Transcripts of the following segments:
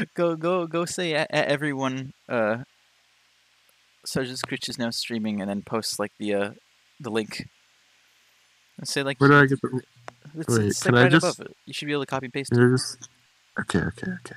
go go go say a- a- everyone uh Sergeant Scritch is now streaming and then post like the uh the link. And say like Where do I get the? it's, wait, it's can like I just- above it. You should be able to copy and paste it just... Okay, okay, okay.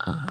Uh,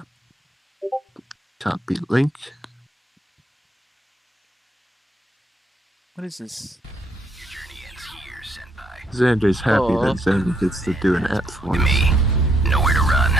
copy link. What is this? Xander's happy Aw. that Xander gets to do an F for Me. Nowhere to run.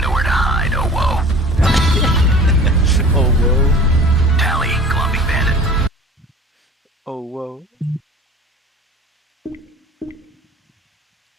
Nowhere to hide. Oh, whoa. Oh whoa. Tally, clumping bandit. Oh whoa.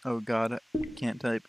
Oh god, I can't type.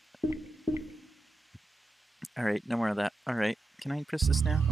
Alright, no more of that. Alright, can I press this now?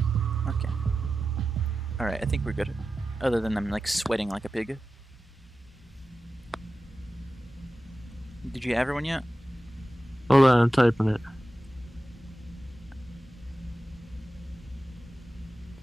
Okay. Alright, I think we're good. Other than I'm like sweating like a pig. Did you have everyone yet? Hold on, I'm typing it.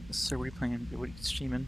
So what are you playing? What are you streaming?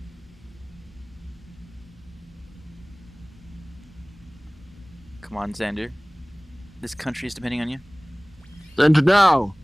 Come on, Xander. This country is depending on you. Xander now.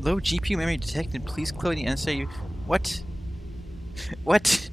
Low GPU memory detected. Please close the NSA. What? what?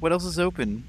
What else is open?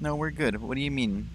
No, we're good. What do you mean?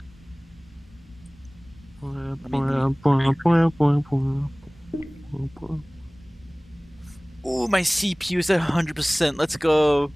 Ooh, my CPU is at 100%. Let's go.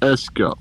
Let's go.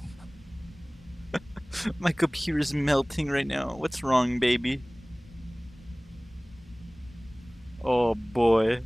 My computer is melting right now. What's wrong, baby? Oh boy.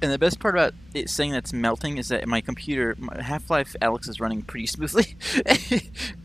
And the best part about it saying that's melting is that my computer, my Half-Life Alyx is running pretty smoothly.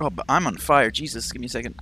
oh, but I'm on fire. Jesus, give me a second.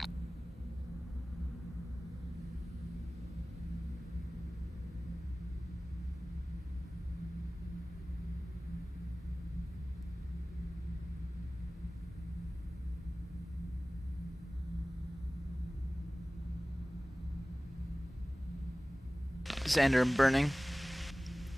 Xander, I'm burning.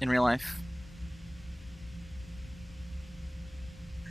In real life.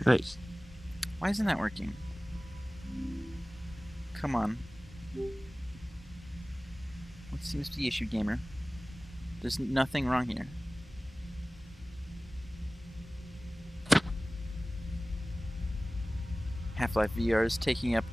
Nice. Why isn't that working? Come on. What seems to be the issue, gamer? There's nothing wrong here. Half-Life VR is taking up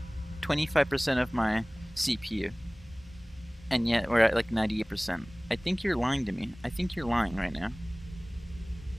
25% of my CPU. And yet we're at like 98%. I think you're lying to me. I think you're lying right now.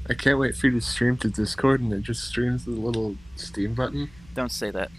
I can't wait for you to stream to Discord and it just streams the little Steam button. Don't say that.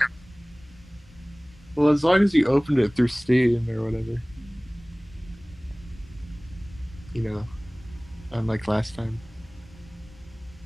Well, as long as you opened it through Steam or whatever. You know, unlike last time.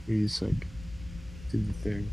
We just like did the thing.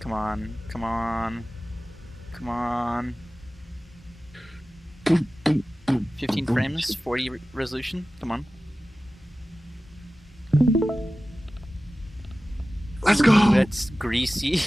Come on, come on, come on. 15 frames, 40 re- resolution. Come on. Let's go. That's greasy.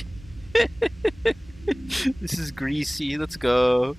this is greasy. Let's go.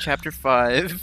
Chapter 5.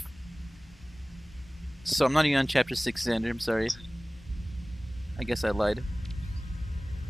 So I'm not even on chapter 6, Xander. I'm sorry. I guess I lied.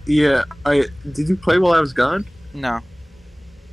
Yeah, I did you play while I was gone? No.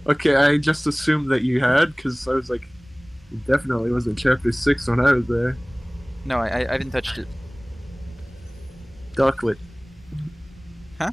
Okay, I just assumed that you had because I was like, it definitely wasn't chapter six when I was there. No, I, I haven't touched it. Ducklet. Huh?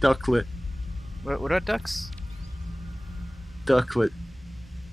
Ducklet. What, what are ducks? Ducklet.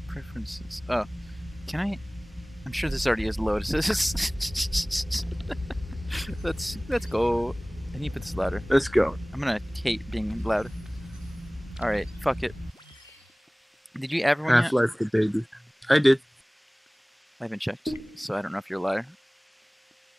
Preferences. Oh. Can I? I'm sure this already is Lotuses. let's let's go. I need to put this louder. Let's go. I'm gonna hate being loud. All right, fuck it. Did you ever? Want to. Half Life the baby. I did. I haven't checked, so I don't know if you're a liar.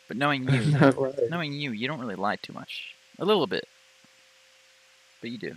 But knowing you, knowing you, you don't really lie too much. A little bit, but you do.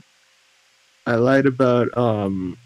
I lied about um.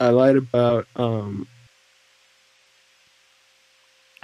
I lied about um.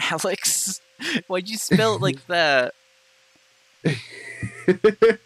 Alyx, why'd you spell it like that?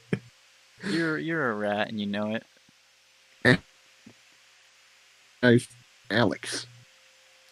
You're you're a rat and you know it. I, Alex.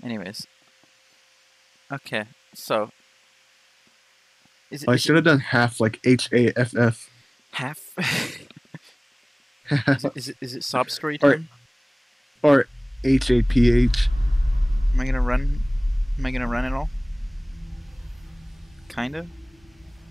Anyways. Okay, so is it, I should have done half like H A F F. half? is, it, is it is it sob story time? Or H A P H. Am I gonna run? Am I gonna run at all? Kinda.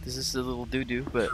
This is a little doo doo, but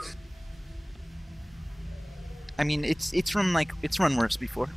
I mean, it's it's run like it's run worse before.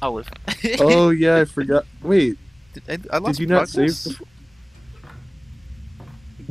I'll live. Oh yeah, I forgot. Wait, Did, I, I lost did you not save? Before?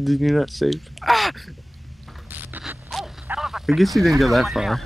Did you not save? Ah! I guess you didn't go that far.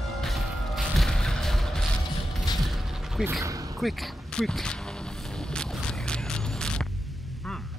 Quick, quick, quick.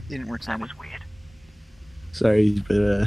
Didn't work, That was weird. Sorry, but uh,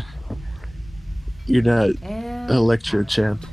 you're not And a lecture champ.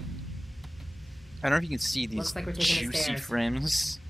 I don't know if you can see these like we're taking the juicy frames.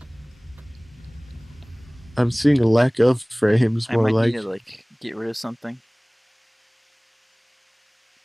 I'm seeing a lack of frames, More I more might like need to like get rid of something.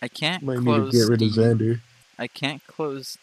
I can't might need to get rid of Steam. Xander. I can't close.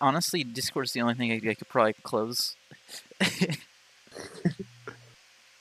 Honestly, Discord's the only thing I, I could probably close.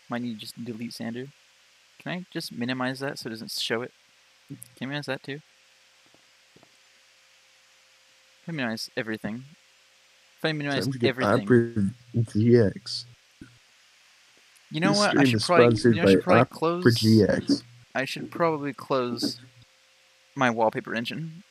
Might need to just delete Xander. Can I just minimize that so it doesn't show it? Can I minimize that too? If I minimize everything. If I minimize everything. GX. You know This what? I should probably, you know, I should probably close. GX. I should probably close my wallpaper engine.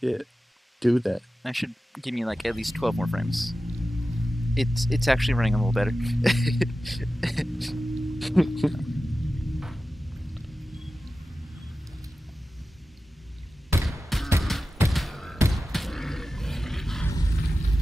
Yeah, do that. That should give me like at least 12 more frames. It's it's actually running a little better.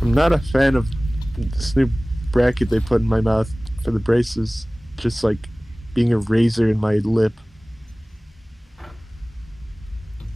I'm not a fan of this new bracket they put in my mouth for the braces. Just like being a razor in my lip.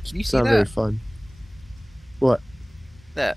Can you It's see not very that? Fun. That.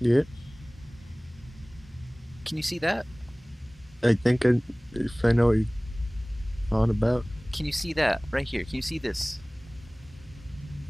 Yeah, Can you see that? I think I, if I know what you're on about. Can you see that right here? Can you see this?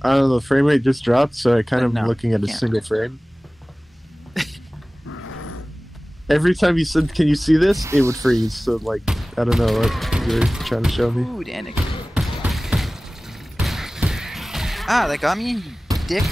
I don't know, the frame rate just dropped, so I kind Uh, of am no, looking at a single frame. Every time you said, "Can you see this?" it would freeze. So like, I don't know what you're trying to show me. Ooh, Danik. Ah, that got me, dick.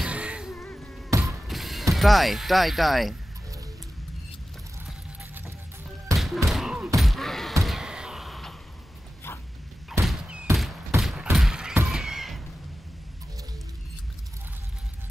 Die, die, die.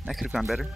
That could have gone better.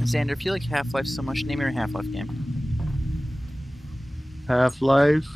Xander, if you like Half Life so much, name your Half Life game. Half Life.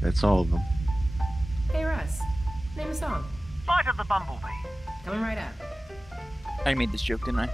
That's all of them. Hey Russ, name a song. Flight of the Bumblebee. Coming right up. I made this joke, didn't I?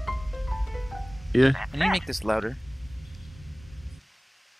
Yeah. I need to make this louder.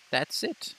That's it.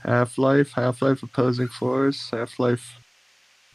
Half Life, Half Life Opposing Force, Half Life.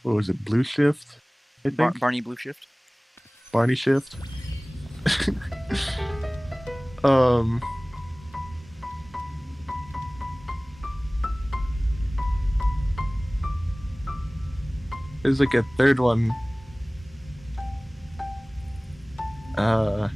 What was it? Blue Shift. I think Bar- Barney Blue Shift. Barney Shift. um. There's like a third one. Uh.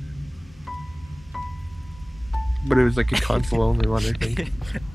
But it was like a console only one, I think.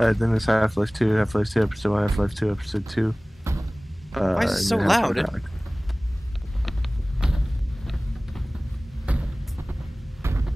Uh, then there's Half Life 2, Half Life 2, Episode 1, Half Life 2, Episode 2. Uh, Why is it so loud? Alyx.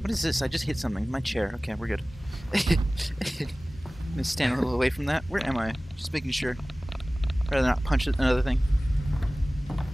What is this? I just hit something. My chair. Okay, we're good. I'm gonna stand a little away from that. Where am I? Just making sure. Rather not punch it- another thing.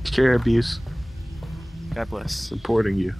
Chair abuse, God bless. supporting you.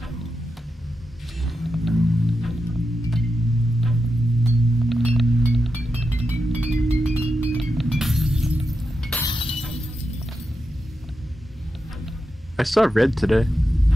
I saw Red today.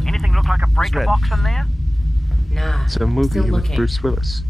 Anything look like a breaker box in there? Nah. It's a movie Still with. Bruce Willis.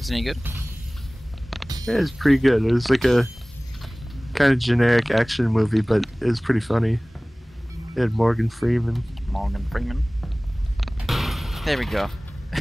Is it any good? Yeah, it's pretty good. It was like a kind of generic action movie, but it was pretty funny. It had Morgan Freeman. Morgan Freeman. There we go.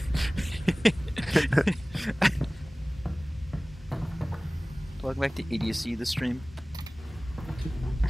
Welcome back to idiocy, the stream.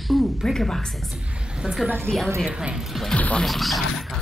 Ooh, breaker boxes. Let's go back to the elevator plan. Blanket boxes. Power back on.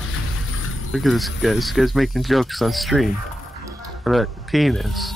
Look at this guy. This guy's making jokes on stream. About penis.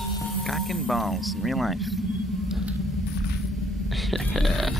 Cock and balls in real life. I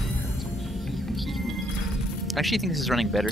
actually think this is running better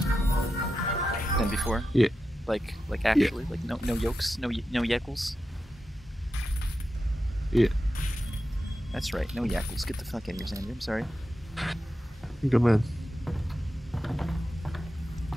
than before. Yeah. Like, like actually, like no, no yokes, no, y- no yackles. Yeah. That's right, no yackles. Get the fuck out of here, Xander. I'm sorry. Good man.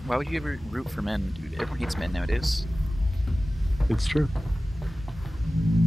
Why would you ever root for men, dude? Everyone hates men nowadays. It's true.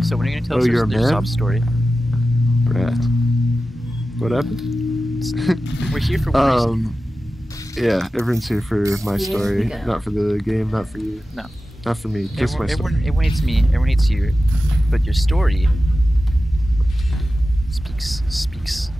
So when are you gonna tell Oh, us you're your, your sob story? Right. What happened? We're here for one reason. Um. Yeah, everyone's here for my story, we go. not for the game, not for you. No. Not for me, just everyone, my story. everyone, everyone hates me. Everyone hates you. But your story speaks speaks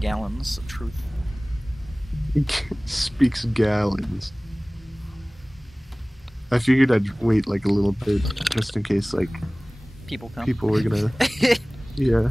gallons of truth. Speaks gallons. I figured I'd wait like a little bit, just in case like People come. people were gonna. Yeah.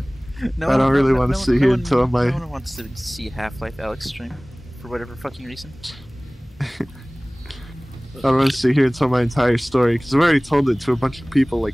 no I don't really wanna no one- sit no here one- until my- No one wants to see Half-Life Alyx stream for whatever fucking reason. I don't want to sit here and tell my entire story because I've already told it to a bunch of people. Like,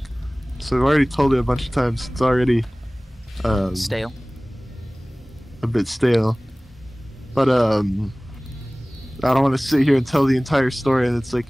so I've already told it a bunch of times. It's already um, Stale. a bit stale. But um, I don't want to sit here and tell the entire story. And it's like,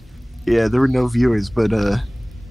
yeah, there were no viewers, but uh,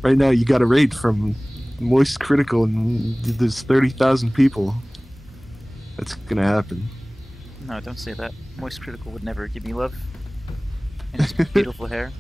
right now you got a raid from Moist Critical, and there's thirty thousand people. That's gonna happen. No, don't say that. Moist Critical would never give me love. And his beautiful hair.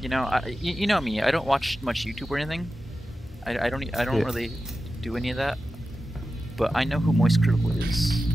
You know, I, you, you know me. I don't watch much YouTube or anything. I, I don't. I don't Yeah. really do any of that. But I know who Moist Critical is,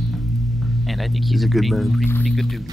and I think he's, He's a good pretty, man. pretty, pretty good dude.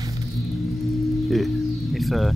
Yeah. If uh,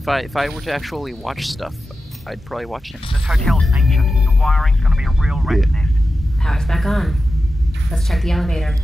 if I if I were to actually watch stuff, I'd probably watch him. This hotel's ancient. The wiring's gonna be a real rat's Yeah. nest. Power's back on. Let's check the elevator.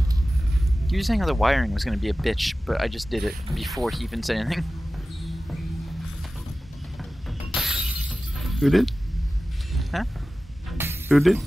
You were saying how the wiring was going to be a bitch, but I just did it before he even said anything. Who did? Huh? Who did?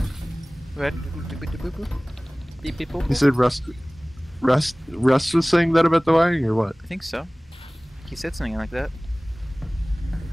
Go ahead. Beep, beep, boop, You boop. said Rust. Rust. Rust was saying that about the wiring, or what? I think so. He said something like that.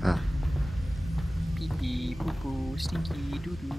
Ah. Pee pee, poo poo, stinky, doo doo.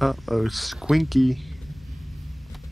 Uh oh, Squinky.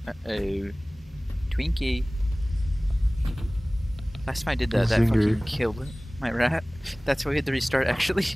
Uh oh. Twinkie. Last time I did that, that Zinger. fucking killed my rat. That's why we had to restart actually.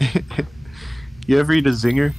you ever eat a zinger?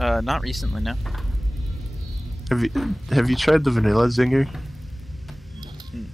Uh, not recently, no. Have you Have you tried the vanilla zinger?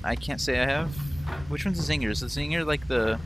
I can't say I have. Which one's the zinger? Is the zinger like the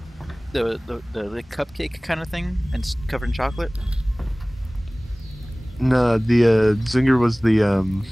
the the, the, the cupcake kind of thing and covered in chocolate? No, the uh, zinger was the um.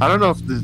I don't know if the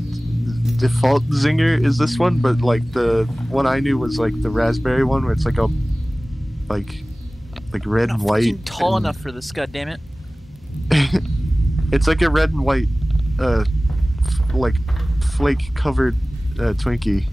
default zinger is this one, but like the one I knew was like the raspberry one, where it's like a like like red and white. tall and- enough for this, goddammit. it's like a red and white, uh, f- like flake covered uh, Twinkie.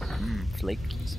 Mm, flakes.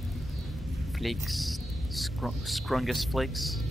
Flakes. Scr- scrungus flakes.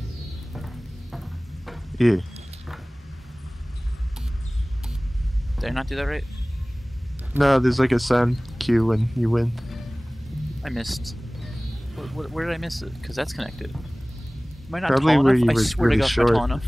Yeah. Did I not do that right? No, there's like a sound cue when you win. I missed. Where, where, where did I miss it? Because that's connected. Am I not Probably tall where enough? you I were swear really to God, short. tall enough.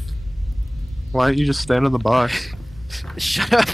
Why don't you just stand on the box? Shut up.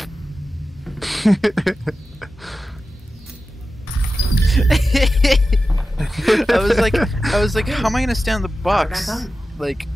I was like, I was like, how am I gonna stand on the box? Like,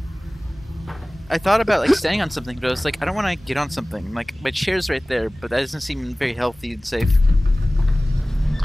I thought about like standing on something, but I was like, I don't want to get on something. Like, my chair's right there, but that doesn't seem very healthy and safe.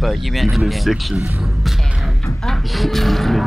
But you meant Even in in game. fiction, And up. even in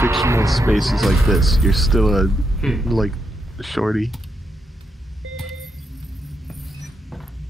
fictional spaces like this, you're still a Hmm. like shorty.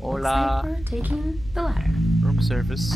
Hola, like we're taking the ladder. room service.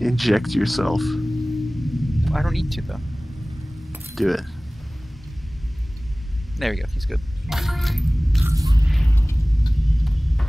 Inject yourself. I don't need to though. Do it. There we go. He's good.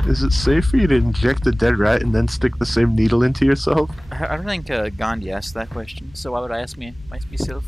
Is it safe for you to inject a dead rat and then stick the same needle into yourself? I don't think uh, Gandhi asked that question, so why would I ask me my- myself?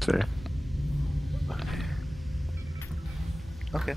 fair. Okay.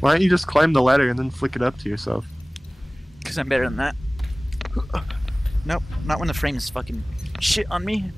Why don't you just climb the ladder and then flick it up to yourself? Because I'm better than that. Nope, not when the frame is fucking shit on me.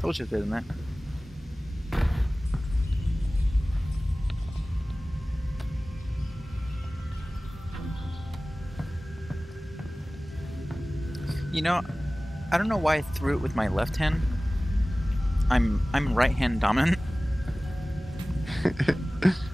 Told you better than that. You know, I don't know why I threw it with my left hand. I'm I'm right hand dominant.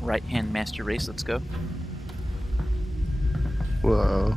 Right hand master race, let's go. Whoa.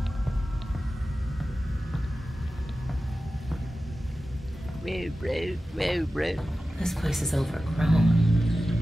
Whoa, bro, whoa, bro. This place is overgrown.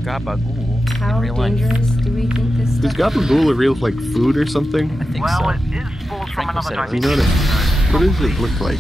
Gabagool How in real life. dangerous do we think this Is stuff Gabagool a real like food or something? I think Well, so. it is spores from Franco another said You know what? It, what does it look like?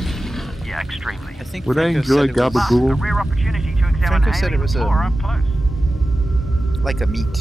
Yeah, extremely. I think Would I Franco enjoy said it was But Gabagool? a rare opportunity to examine Franco said it was a- flora up close. like a meat.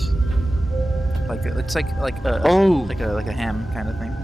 Like a, it's like like a Oh. like a like a ham kind of thing.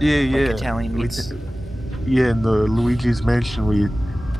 Yeah, yeah. Italian meats. did- yeah, in the Luigi's Mansion, we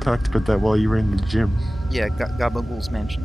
talked about that while you were in the gym. Yeah, Ga- Gabagool's mansion.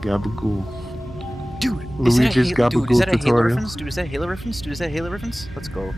Gabagool. Dude, is Luigi's that a, Halo, dude, is Gabagool that a Halo reference? Dude, is that Halo reference? Dude, is that Halo reference? Let's go.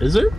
Is it?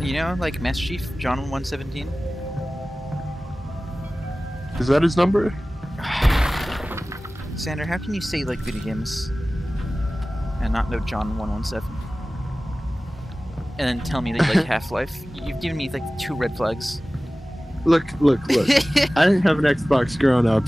You know, like Master Chief, John 117. Is that his number? Xander, how can you say like video games and not know John 117? And then tell me that you like Half Life? You've given me like two red flags. Look, look, look. I didn't have an Xbox growing up.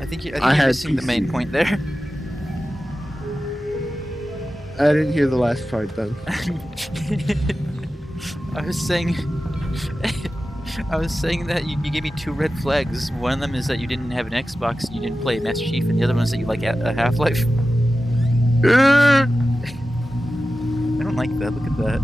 I think, you, I think I you're had missing the main point there. I didn't hear the last part then. I was saying, I was saying that you, you gave me two red flags. One of them is that you didn't have an Xbox, and you didn't play Master Chief, and the other one is that you like a, a Half Life. I don't like that. Look at that.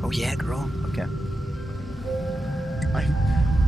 oh yeah, girl. Okay.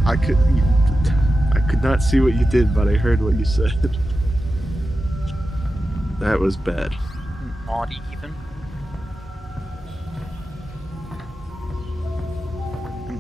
I could, I could not see what you did, but I heard what you said. That was bad. Naughty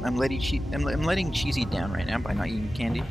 I'm, letting che- I'm, I'm letting cheesy down right now by not eating candy.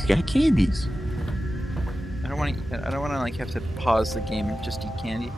You Got candies. I don't want to. I don't want to like have to pause the game and just eat candy.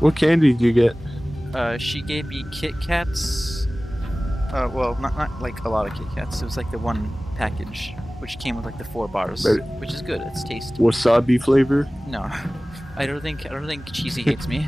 What candy did you get? Uh, she gave me Kit Kats. Uh, well, not not like a lot of Kit Kats. It was like the one package, which came with like the four bars, Right. which is good. It's tasty. Wasabi flavor. No, I don't think I don't think cheesy hates me.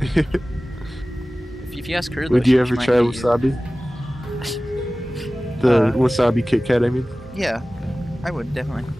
If, you ask her, though, Would you ever try wasabi? The Uh, wasabi Kit Kat, I mean. Yeah, I would definitely.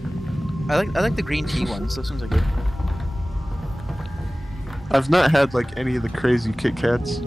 I like I like the green tea ones. Those ones are good. I've not had like any of the crazy Kit Kats.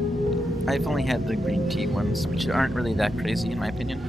I've only had the green tea ones, which aren't really that crazy in my opinion.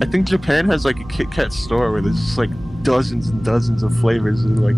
I think Japan has like a Kit Kat store where there's just like dozens and dozens of flavors and like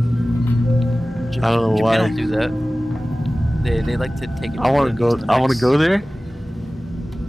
I don't know Japan why. don't do that. They, they like to take it. I want to go. I want to go there.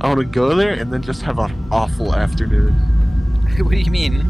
I want to go there and then just have an awful afternoon. what do you mean?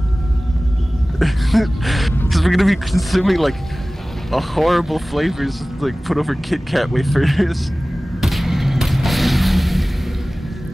Because we're gonna be consuming like a horrible flavors like put over Kit Kat wafers.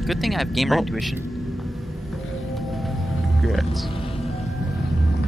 Good thing I have gamer Oh. intuition. Congrats.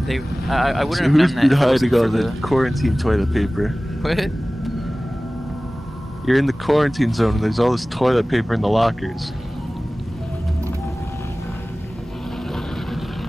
They, I, I wouldn't who's have done that. it hiding wasn't the quarantine toilet paper? What? You're in the quarantine zone and there's all this toilet paper in the lockers.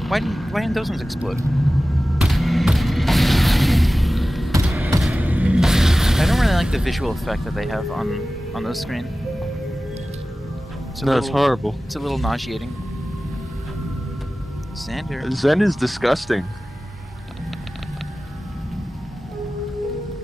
Why didn't Why didn't those ones explode? I don't really like the visual effect that they have on on the screen. It's no, it's horrible. It's a little nauseating. Xander. Xen is disgusting.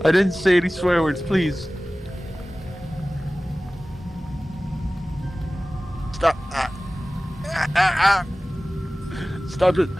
I didn't say any swear words, please. Stop it.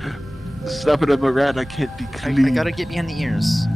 Stop it, I'm a rat. I can't be I, clean. I gotta get behind the ears.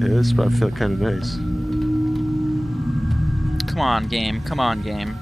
Yeah, this spot felt kind of nice. Come on, game. Come on, game.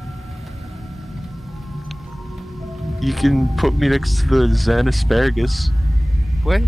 You can put me next to the Xen asparagus. What?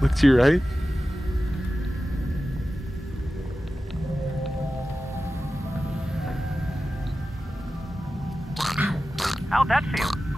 Look to your right.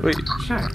Wait, Sure.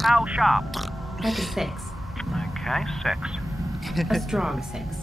How sharp? Like a six. Okay, six. A strong six.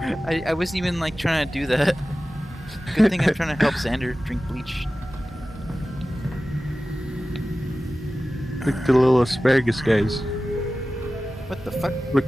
I, I wasn't even like trying to do that. Good thing I'm trying to help Xander drink bleach. look at the little asparagus guys. What the fuck? Look.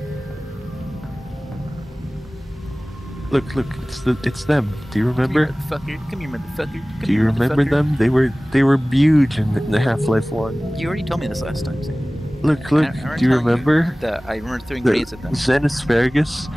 Look, look, it's the it's them. Do you remember? Come here, motherfucker. Come here, motherfucker. Come Do you here, remember motherfucker. them? They were they were huge in the Half-Life One. You already told me this last time. Xander. Look, look. I- I Do you remember That I remember throwing the grenades at them. Xen asparagus?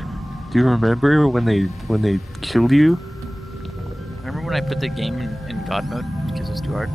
Do you remember when they when they killed you? Remember when I put the game in, in God mode because it's too hard?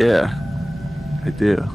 Yeah, I do.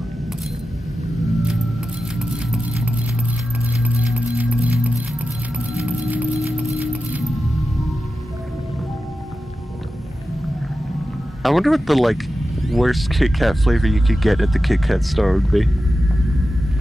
I wonder what the like worst Kit Kat flavor you could get at the Kit Kat store would be.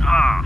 Ah,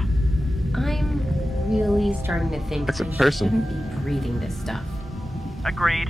I'm really starting to think That's a I person. shouldn't be breathing this stuff. agreed.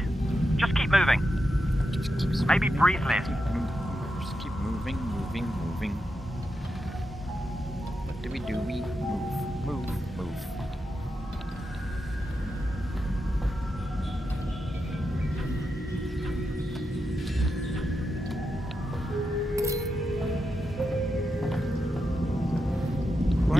Just keep moving. Just Maybe breathe less. Just keep moving, moving, moving. What do we do? We move, move,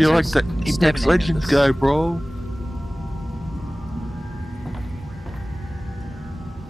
You're like is the there s- stabbing Apex Legends this? guy, bro.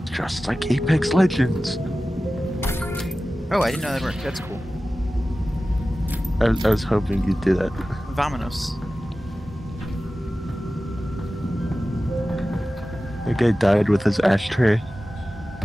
Just like Apex Legends. Oh, I didn't know that worked. That's cool. I was, I was hoping you'd do that. Vamonos. The guy died with his ashtray.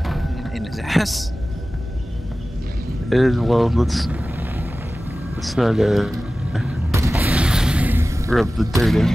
In, in his ass. It is well. Let's let's not uh, rub the dirt in.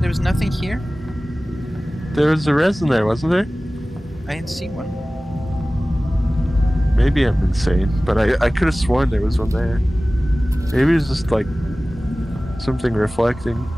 There was nothing here. There was a resin there, wasn't there? I didn't see one. Maybe I'm insane, but I I could have sworn there was one there. Maybe it's just like something reflecting.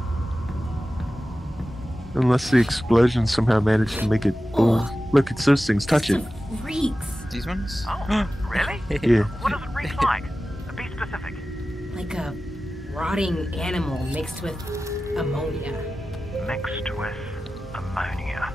Unless the explosion somehow managed to make it. Oh, look, it's those things. Touch it. Reeks. These ones? Oh, really? Yeah. What does it reek like? Be specific. Like a rotting animal mixed with ammonia. Mixed with ammonia.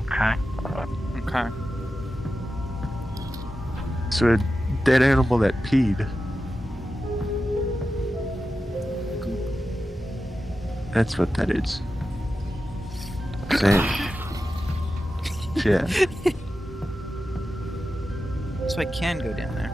Okay. Okay. So a dead animal that peed. That's what that is. Same. yeah. So I can go down there.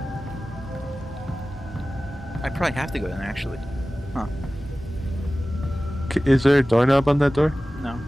I probably have to go down there actually. K- Is there a doorknob on that door? No.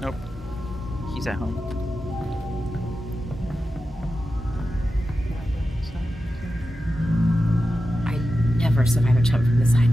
nope. He's at home. I never survive a jump from the side.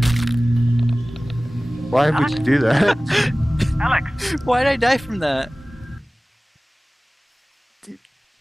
Why would you do that? Alex, Why did I die from that?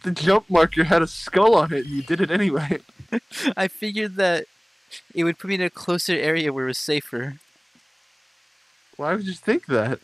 The jump marker had a skull on it and you did it anyway. I figured that it would put me in a closer area where it was safer. Why would you think that?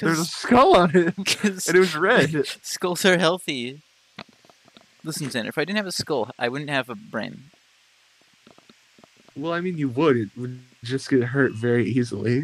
There's a skull on it. And it was red. skulls are healthy. Listen, Xander, if I didn't have a skull, I wouldn't have a brain. Well, I mean, you would. It would just get hurt very easily.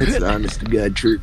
It's the honest to God truth.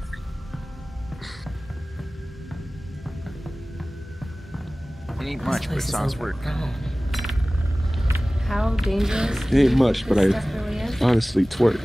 It ain't much, but it sounds work. overgrown. How dangerous? It ain't much, but I really honestly twerk.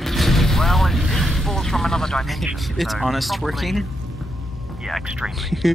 well, it is balls from another dimension. It's so honest probably- working. Yeah, extremely.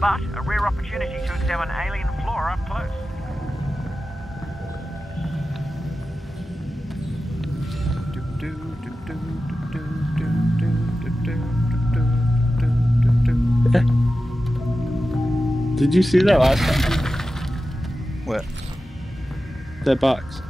but a rare opportunity to examine alien flora up close. Did you see that last time? What? That box.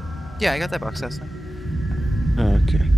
Yeah, I got that box last time. Oh, okay.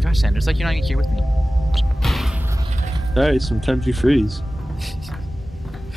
Gosh, Xanders, like you're not even here with me. Alright, sometimes you freeze.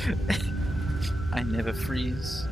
I never freeze.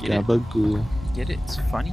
Get it? Get it? It's funny.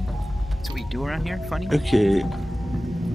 That's what we do around here. Funny. Okay.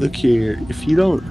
Look here. If you don't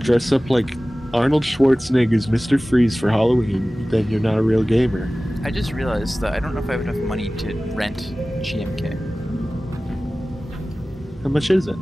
dress up like Arnold Schwarzenegger's Mr. Freeze for Halloween, then you're not a real gamer. I just realized that I don't know if I have enough money to rent GMK. How much is it?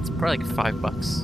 It's probably like five bucks.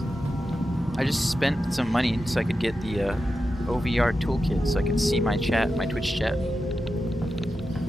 I just spent some money so I could get the uh, OVR toolkit so I could see my chat, my Twitch chat.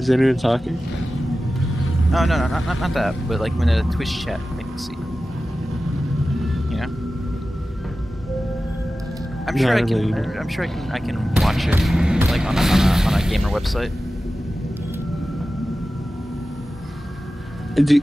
Is anyone talking? Oh no, no, not, not, not that, but like when a Twitch chat I can see. I'm sure I I can. know. I'm sure I can. I can watch it like on a, on a, on a gamer website. And do,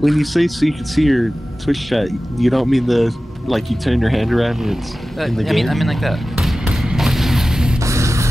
when you say so you can see your Twitch chat, you don't mean the like you turn your hand around and it's Uh, in the I game. mean, I mean like that.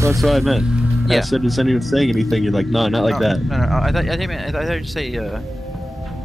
That's what I meant. I Yeah. said, is anyone saying anything? You're like, no, not like Oh, that. No, no, I thought I think I thought you'd say uh,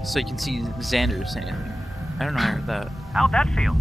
so you can see Xander saying anything. I don't know how I heard that. How'd that feel?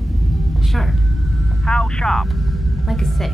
Sure. How sharp? Like a six.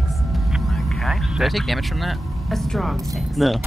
Okay, Did I take damage from that? A strong six. No.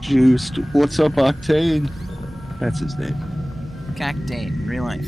Juiced. What's up, Octane? That's his name. Cactane, in real life.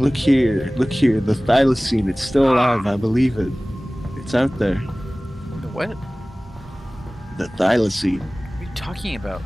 Look here. Look here. The thylacine. It's still alive. I believe it. It's out there. The what? What The thylacine. What are you talking about?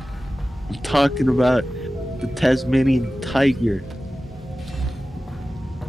I'm talking about the Tasmanian tiger.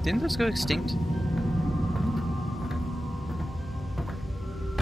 Didn't those go extinct?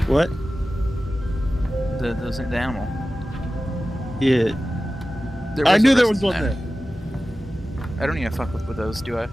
What? The those the animal. Yeah. There I knew there was one that. there. I don't even fuck with, with those, do I?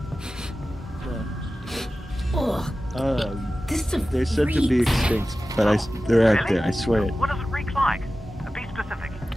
Ugh, Um, this is a they're said to be extinct, but I, s- they're out there. I swear. What does it reek like?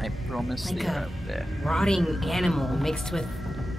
Uh, Be specific. I promise Like they are a- out there. rotting animal mixed with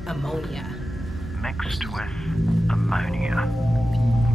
ammonia. Mixed with ammonia.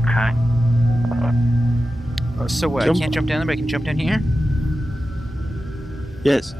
Okay. Oh, so what? Jump- I can't jump down there, but I can jump down here? Yes.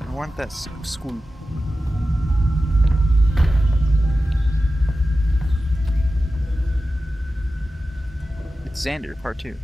I want that school. It's Xander, part two.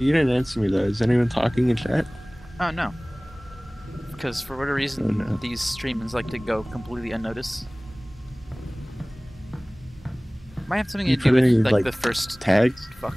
You didn't answer me though. Is anyone talking in chat? Oh no. Because for whatever reason, Oh, no. these streamers like to go completely unnoticed. Might have something You to do with any, like, like, the first Tags? fuck.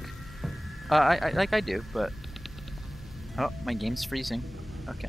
Uh, I, I like I do, but oh, my game's freezing. Okay.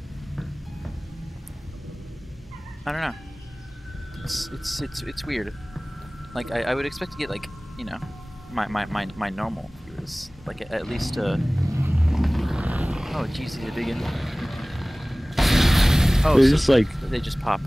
I don't know. It's it's it's it's weird. Like I, I would expect to get like you know my my my, my normal viewers like at, at least uh. Oh jeez, they're digging. Oh, They're so just like, they just pop.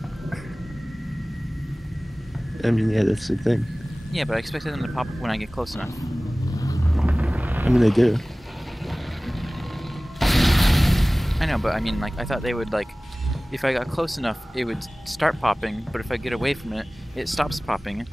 I mean, yeah, that's the thing. Yeah, but I expected them to pop when I get close enough. I mean, they do. I know, but I mean, like, I thought they would, like, if I got close enough, it would start popping, but if I get away from it, it stops popping.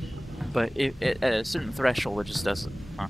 But it, it, at a certain threshold, it just doesn't. Huh.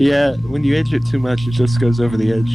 Yeah, when you edge it too much, it just goes over the edge.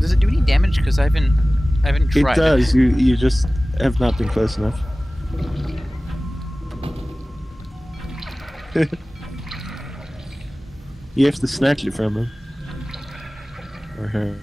Does it do any damage? Because I haven't, I haven't It does. You you just have not been close enough. you have to snatch it from him. Or her.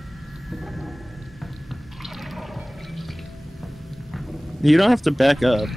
You don't have to back up.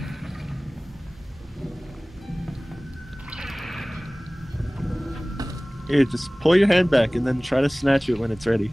Here, just pull your hand back and then try to snatch it when it's ready.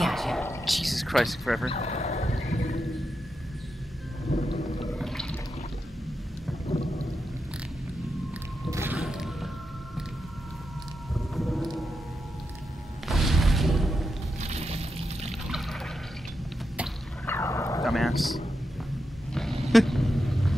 Yeah, yeah. Jesus Christ, forever.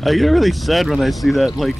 I get really sad when I see that. Like,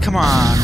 Come on.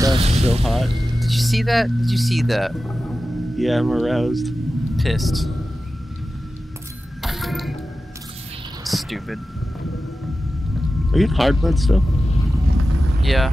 that's so hot. Did you see that? Did you see that? Yeah, I'm aroused. Pissed. Stupid. Are you in hard mode still? Yeah.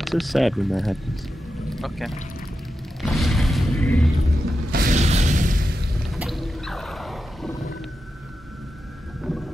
It's so sad when that happens. Okay.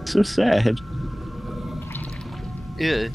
So sad. Yeah.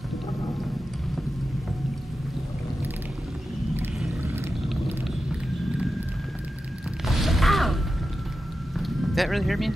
Ow! Did that really hurt me?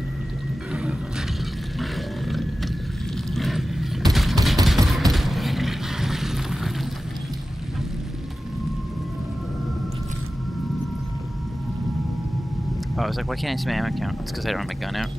Was like, why can't I see my ammo count? It's because I don't have my gun out.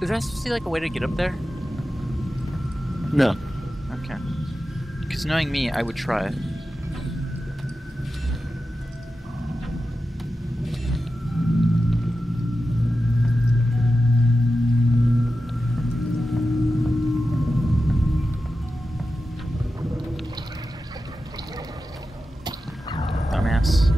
Is there supposed to be like a way to get up there? No. Okay. Because knowing me, I would try it.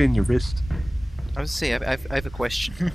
It in your wrist. I was say, I, I, I have a question.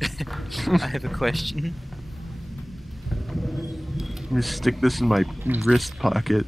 I have a question. Let me stick this in my wrist pocket.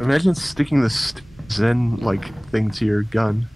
Imagine sticking this Xen like thing to your gun.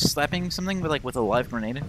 Slapping something with like with a live grenade.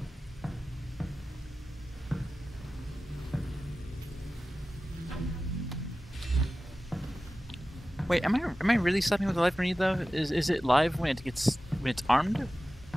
Wait, am I am I really slapping with a live grenade though? Is is it live when it gets when it's armed?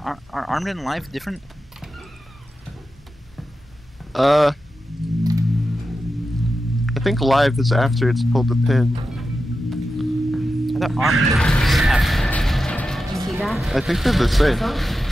Are, are armed and live different? Uh, I think live is after it's pulled the pin. I thought armed was snap. Did you see that? I think they're the same.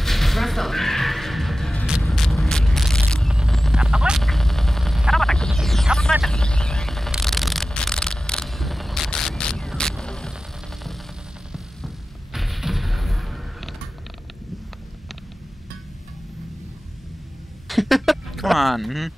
Come on.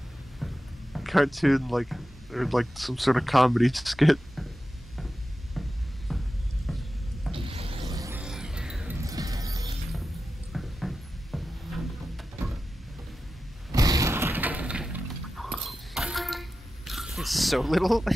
Cartoon like or like some sort of comedy skit. Little.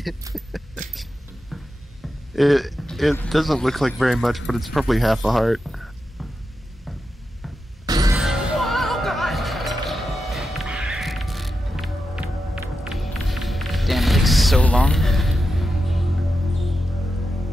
It it doesn't look like very much, but it's probably half a heart. Damn, it takes so long.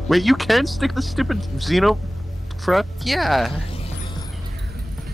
Wait, you can stick the stupid Xeno prep? Yeah.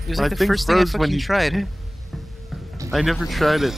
It was I like the think first thing I froze when fucking you- tried. I never tried it.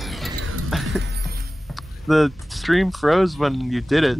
the stream froze when you did it.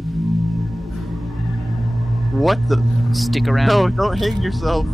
What the? Stick around. No, don't hang yourself.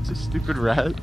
It's a stupid rat.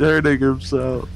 Turning himself.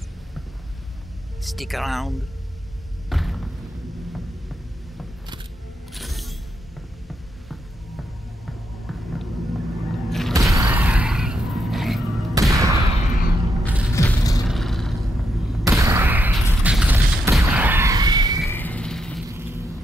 Stick around.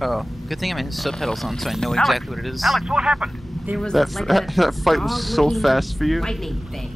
Oh, good thing I'm in subtitles on so I know Alex, exactly what it is. Alex, what happened? There was that, like a that, that fight was so fast for you. Lightning thing.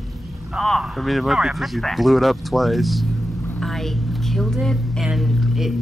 I mean, it might sorry, be because missed you that. blew it up twice. I killed it and it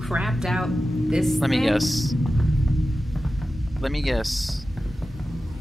crapped out this. Let me guess. Let me guess.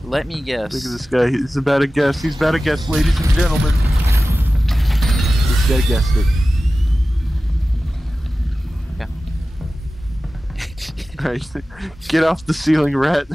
Let me guess. Look at this guy. He's about to guess. He's about to guess, ladies and gentlemen. This guy guessed it. Yeah. Alright, get off the ceiling, rat.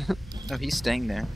oh, he's staying there.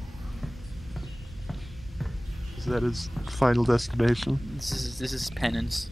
Is that his final destination? This is this is penance.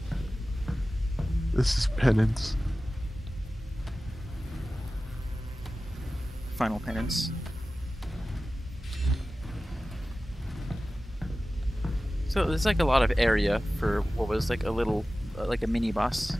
This is penance. Final penance. So there's like a lot of area for what was like a little, uh, like a mini boss.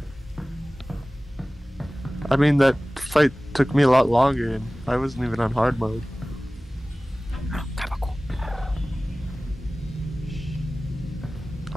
I mean, that fight took me a lot longer, and I wasn't even on hard mode.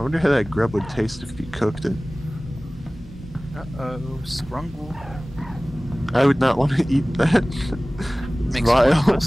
I wonder how that grub would taste if you cooked it. Uh oh, Scrungle. I would not want to eat that. Makes vile.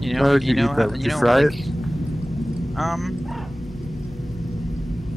You Why know, would you you know, eat that? Would you you know, fry like, it? um,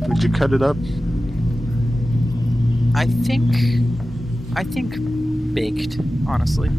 Would you cut it up? I think, I think baked, honestly.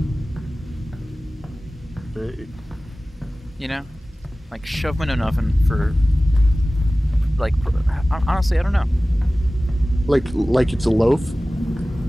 Baked. You know, like shove them in an oven for, like, for, honestly, I don't know. Like, like it's a loaf?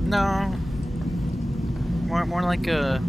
No, more, more like a,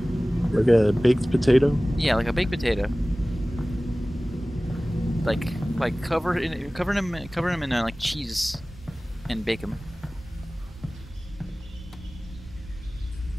Like a baked potato? yeah, like a baked potato. Like, like cover in, cover them, cover them in uh, like cheese, and bake them.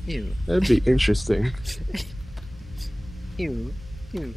Ew. That'd be interesting. Ew. Ew.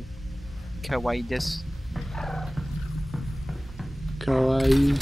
Kawaii desu. Kawaii.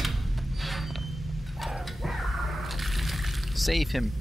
Save him.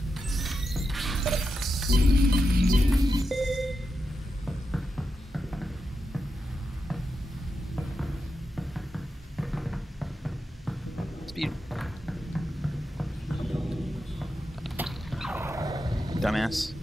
Speed. Dumbass.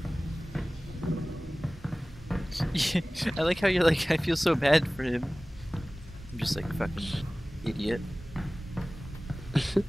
I like how you're like, I feel so bad for him. I'm just like, fucking idiot.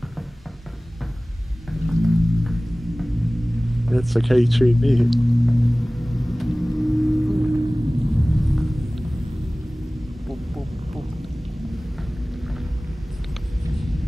That's like how you treat me.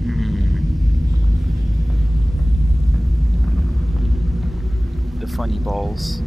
Mm. The funny balls.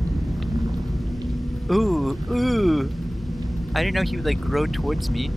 Ooh, ooh. I didn't know he would like grow towards me.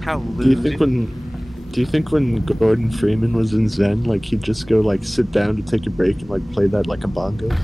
How lewd. Do you think when do you think when Gordon Freeman was in Xen, like he'd just go like sit down to take a break and like play that like a bongo?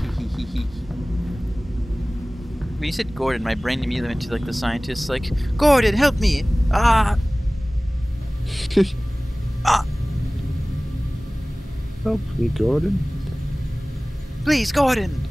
when you said Gordon, my brain immediately went to like the scientist, like, Gordon, help me! Ah! ah! Help me, Gordon. Please, Gordon!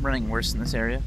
Running worse in this area.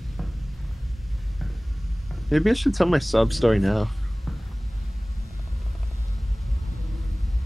Maybe I should tell my sub story now.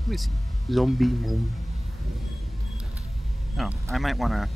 Who is he? Zombie mom. Oh, I might wanna.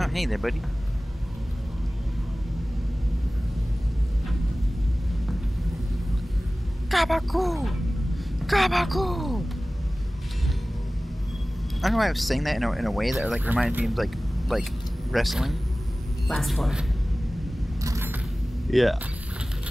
Oh, hey there, buddy. Kabaku! Kabaku! I don't know why I was saying that in a, in a way that like reminded me of like like wrestling. Last four. Yeah.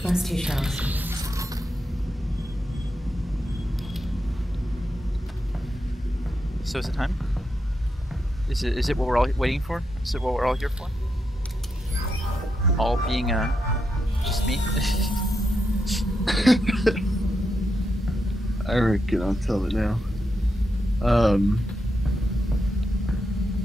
Last two shells. So is it time? Is it is it what we're all waiting for? Is it what we're all here for? All being uh just me? I reckon I'll tell it now. Um.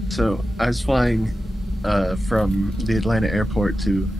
So I was flying uh, from the Atlanta airport to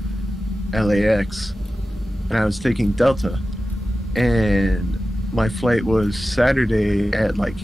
LAX, and I was taking Delta, and my flight was Saturday at like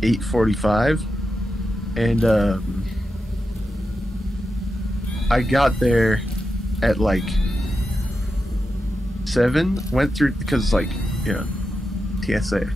8:45, and um, I got there at like seven. Went through because like yeah, TSA,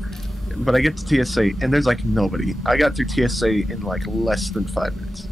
but I get to TSA and there's like nobody. I got through TSA in like less than five minutes.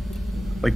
Like,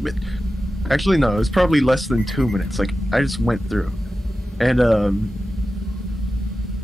actually no, it was probably less than two minutes. Like I just went through, and um,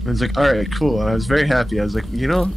I was like, all right, cool. And I was very happy. I was like, you know,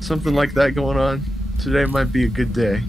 something like that going on today might be a good day.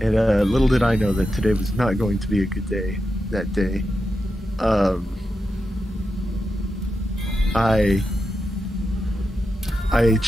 And uh, little did I know that today was not going to be a good day that day. Um, I, I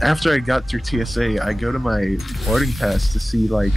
after I got through TSA, I go to my boarding pass to see like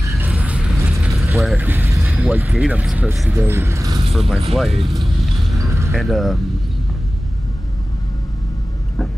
where what gate I'm supposed to go for my flight, and um,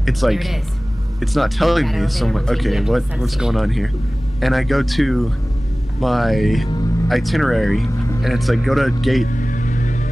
it's like it it's not telling me so I'm like okay what what's going on here? And i go to my itinerary and it's like go to gate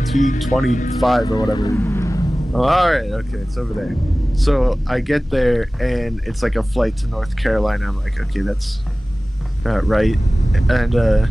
t25 or whatever. Oh, all right okay it's over there. So i get there and it's like a flight to north carolina. I'm like okay that's not right. And uh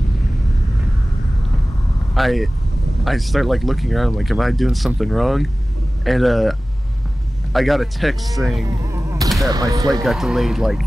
i i start like looking around like am i doing something wrong? And uh i got a text saying that my flight got delayed like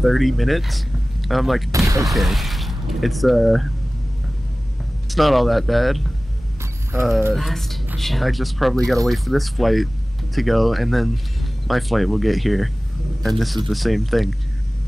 30 minutes. And I'm like, okay, it's uh, it's not all that bad. Uh, I just probably gotta wait for this flight to go, and then my flight will get here, and this is the same thing.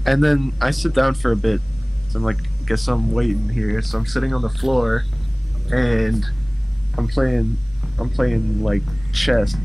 And then I sit down for a bit. So I'm like, guess I'm waiting here. So I'm sitting on the floor, and I'm playing, I'm playing like chess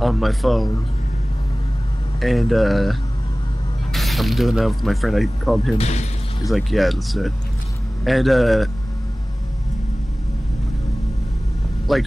on my phone, and uh, I'm doing that with my friend. I called him. He's like, yeah, do it. And uh, like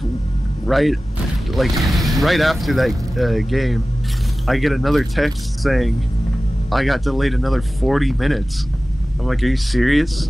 right like right after that uh, game i get another text saying i got delayed another 40 minutes. I'm like are you serious?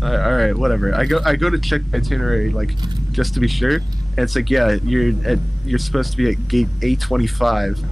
Uh, all right whatever. I go i go to check my itinerary like just to be sure and it's like yeah you're at you're supposed to be at gate 825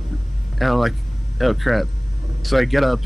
and i'm like oh crap. So i get up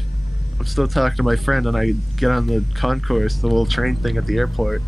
i'm still talking to my friend and i get on the concourse the little train thing at the airport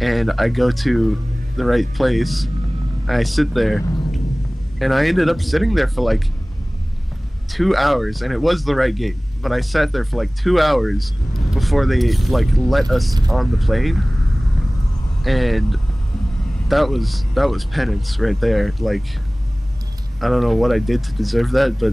and i go to the right place. I sit there, and I ended up sitting there for like two hours, and it was the right gate. But I sat there for like two hours before they like let us on the plane, and that was that was penance right there. Like, I don't know what I did to deserve that, but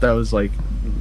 that was like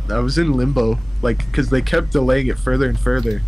I was in limbo, like because they kept delaying it further and further,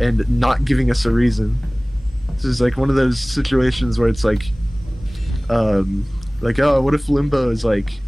and not giving us a reason. This is like one of those situations where it's like, um, like oh, what if limbo is like,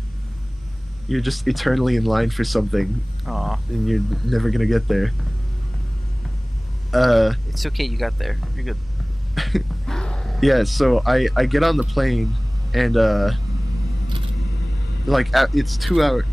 you're just eternally in line for something Aw, and you're never gonna get there. Uh, it's okay. You got there. You're good. yeah. So I I get on the plane and uh, like at, it's two hour,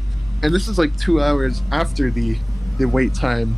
and this is like two hours after the the wait time,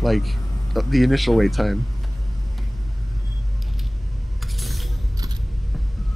like the initial wait time.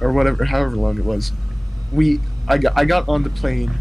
or whatever, however long it was. We, I got, I got on the plane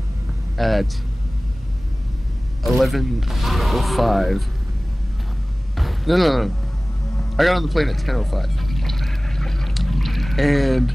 at eleven oh five. No, no, no. I got on the plane at ten oh five, and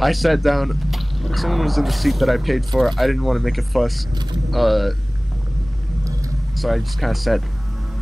I sat down. Someone was in the seat that I paid for. I didn't want to make a fuss, uh, so I just kind of sat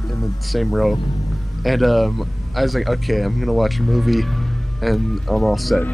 in the same row. And um, I was like, okay, I'm gonna watch a movie and I'm all set.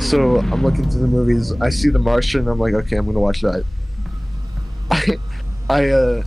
So I'm looking through the movies. I see The Martian. I'm like, okay, I'm gonna watch that. I, I uh,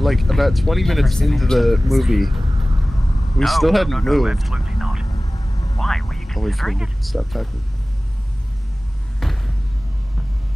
like about 20 minutes into the movie, we no, still no, hadn't no, no, moved. absolutely not. Why? Were you I'll wait considering it? stop talking.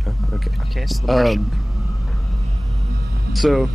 Oh, okay. Okay, so the Martian. Um, so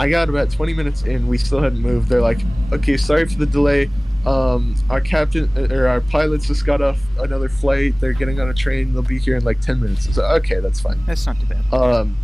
I got about 20 minutes in. We still hadn't moved. They're like, okay, sorry for the delay. Um, our captain or our pilots just got off another flight. They're getting on a train. They'll be here in like 10 minutes. So okay, that's fine. That's not too bad. Um,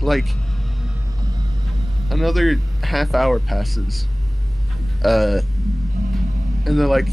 like another half hour passes. Uh, and they're like,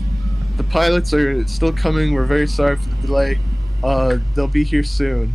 the pilots are still coming. We're very sorry for the delay. Uh, they'll be here soon.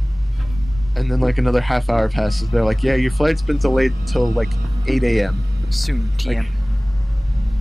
and then like another half hour passes. They're like, "Yeah, your flight's been delayed till like 8 a.m." Soon, TM.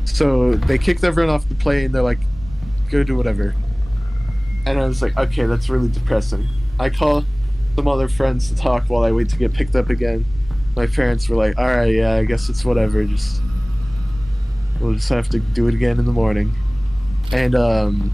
So they kicked everyone off the plane. They're like, "Go do whatever." And I was like, "Okay, that's really depressing." I call some other friends to talk while I wait to get picked up again. My parents were like, "All right, yeah, I guess it's whatever. Just we'll just have to do it again in the morning." And um,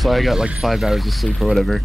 so I got like five hours of sleep or whatever.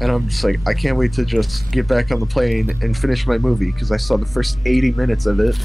And I'm just like, I can't wait to just get back on the plane and finish my movie because I saw the first 80 minutes of it.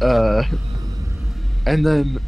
Uh, and then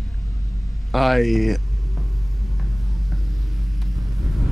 I.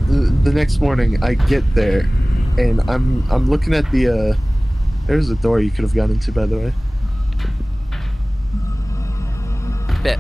The, the next morning, I get there, and I'm I'm looking at the. Uh, there's a door you could have gone into, by the way. Bet.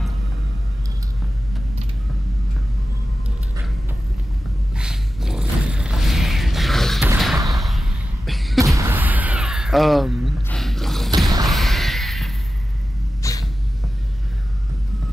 Um.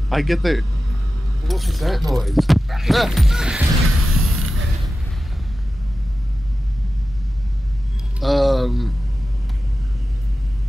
I get there. What was that noise? um.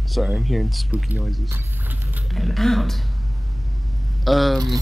Sorry, I'm hearing spooky noises. I'm out. Um.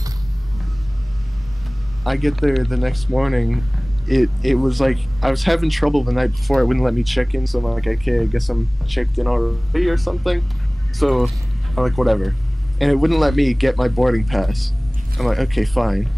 I get there the next morning. It it was like I was having trouble the night before. It wouldn't let me check in, so I'm like, okay, I guess I'm checked in already or something. So I'm like, whatever. And it wouldn't let me get my boarding pass. I'm like, okay, fine.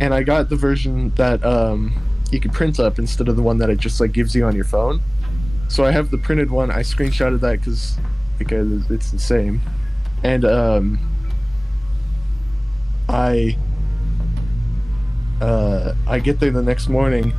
And I got the version that um, you could print up instead of the one that it just like gives you on your phone. So I have the printed one. I screenshotted that because because it's the same. And um, I uh, I get there the next morning,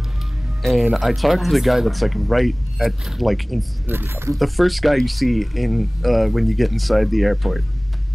and I talk to the guy that's like right at like in, the first guy you see in uh, when you get inside the airport.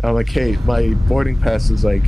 I'm like, hey, my boarding pass is like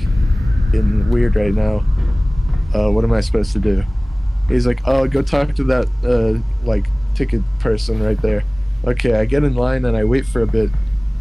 in weird right now. Uh, what am I supposed to do? He's like, oh, go talk to that uh, like ticket person right there. Okay, I get in line and I wait for a bit,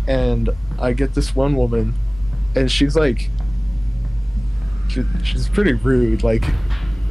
and I get this one woman, and she's like, she, she's pretty rude, like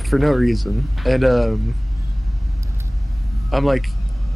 for no reason, and um, I'm like,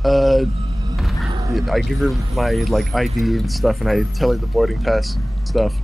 uh, I give her my like ID and stuff, and I tell her the boarding pass stuff,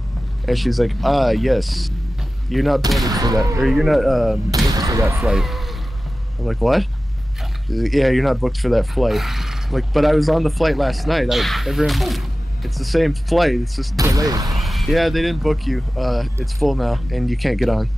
and she's like, ah, yes, you're not boarded for that, or you're not um booked for that flight. I'm like, what? Like, yeah, you're not booked for that flight. I'm like, but I was on the flight last night. I everyone, it's the same flight. It's just delayed. Yeah, they didn't book you. Uh, it's full now, and you can't get on.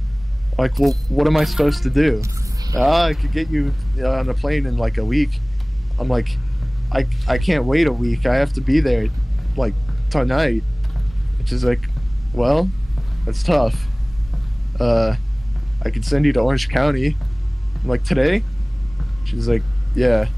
Like, well, what am I supposed to do? Ah, I could get you uh, on a plane in like a week. I'm like, I I can't wait a week. I have to be there, like tonight. Which is like, well, that's tough. Uh, I could send you to Orange County. I'm like today. She's like, yeah.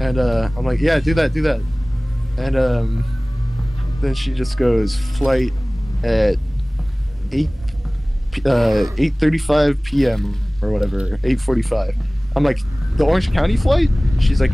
And uh, I'm like, yeah, do that, do that. And um, then she just goes flight at eight uh 8:35 p.m. or whatever, 8:45. I'm like, the Orange County flight? She's like,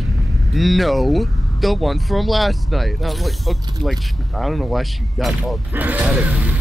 no, the one from last night. And I'm like, okay, like I don't know why she got all mad at me.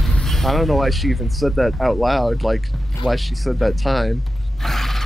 I don't know why she even said that out loud, like why she said that time.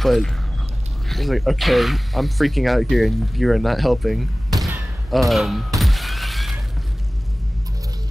But I was like, okay, I'm freaking out here and you are not helping. Um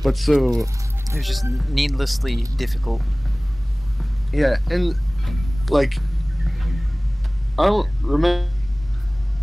but so It was just needlessly difficult. Yeah, and like I don't remember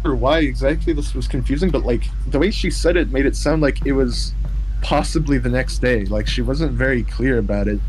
why exactly this was confusing, but like the way she said it made it sound like it was possibly the next day. Like she wasn't very clear about it.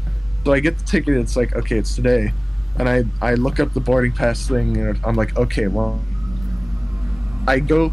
So I get the ticket, it's like, okay, it's today. And I I look up the boarding pass thing and I'm like, okay, well I go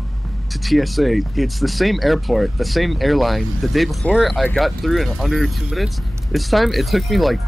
to TSA. It's the same airport, the same airline. The day before I got through in under 2 minutes. This time it took me like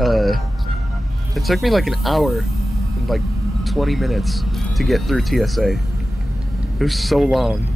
uh it took me like an hour and like 20 minutes to get through TSA. It was so long.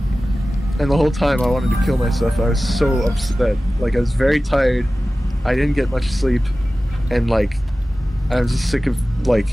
And the whole time I wanted to kill myself. I was so upset. Like I was very tired. I didn't get much sleep. And like I was just sick of like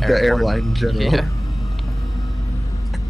the Airport. airline in general. Yeah.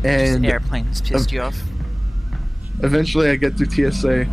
And airplanes pissed you off. eventually I get through TSA.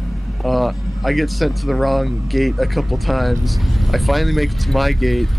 Uh, I get sent to the wrong gate a couple times. I finally make it to my gate.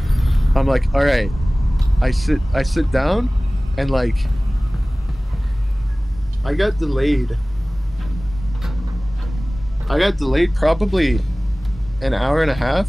I'm like, all right. I sit I sit down, and like I got delayed. I got delayed probably an hour and a half.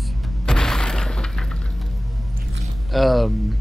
Um,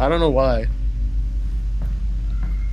I don't know why,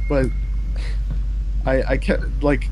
but I I kept like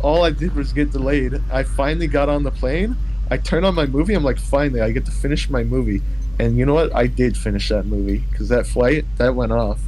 all I did was get delayed. I finally got on the plane. I turned on my movie. I'm like, finally, I get to finish my movie. And you know what? I did finish that movie because that flight that went off.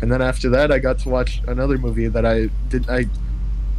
And then after that, I got to watch another movie that I did. I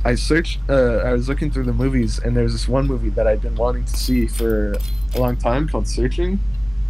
I searched. Uh, I was looking through the movies, and there was this one movie that I'd been wanting to see for a long time called Searching.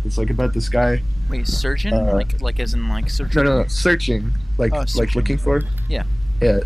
It's like about this guy. Wait, surgeon? Uh, like like as in like surgeon? No, no, no, searching. Like Oh, like looking for. Yeah. Yeah.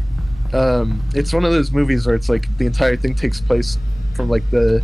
Um, it's one of those movies where it's like the entire thing takes place from like the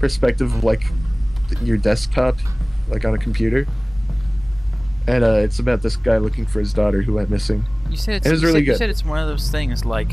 perspective of like your desktop, like on a computer. And uh, it's about this guy looking for his daughter who went missing. You said it's, It was really said, You said it's one of those things like,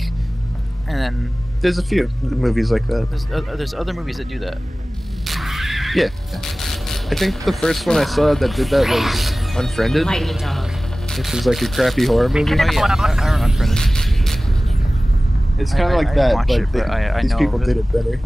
and then There's a few movies like that. there's uh, there's other movies that do that. Yeah. I think the first one I saw that did that was Unfriended, Lightning dog. which was like a crappy horror movie. Oh yeah, I, I unfriended. It's kind I- of I like that, watched but, it, but they- I- I these know people it. did it better.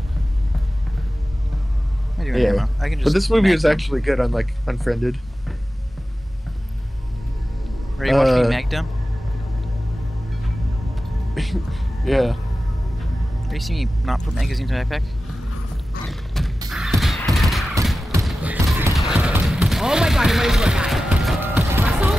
I, Yeah. I can just. But this movie mag was actually good on like Unfriended. Ready to watch uh, me mag them? Yeah. Are you seeing me not put magazines in my backpack? Oh my god, you're ready for a guy. Russell?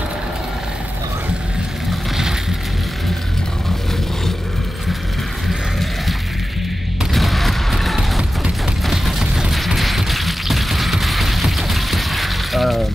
Um,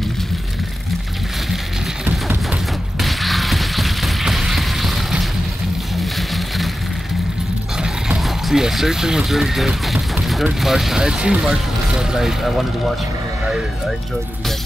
so yeah, Searching was really good. I Enjoyed Martian. I had seen Martian but I, I wanted to watch it again. I, I enjoyed it again.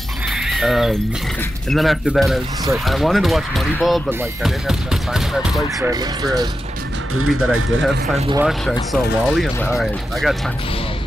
Um, and then after that, I was just like, I wanted to watch Moneyball, but like I didn't have enough time on that flight, so I looked for a movie that I did have time to watch. I saw WALL-E. I'm like, all right, I got time for WALL-E.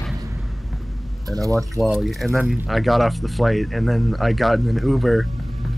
And I watched WALL-E, and then I got off the flight, and then I got in an Uber,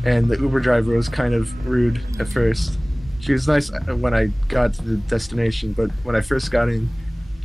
and the Uber driver was kind of rude at first. She was nice when I got to the destination, but when I first got in,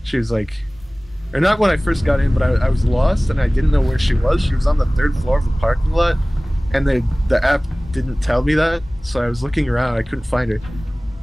she was like, or not when I first got in, but I, I was lost and I didn't know where she was. She was on the third floor of the parking lot, and the the app didn't tell me that, so I was looking around. I couldn't find her,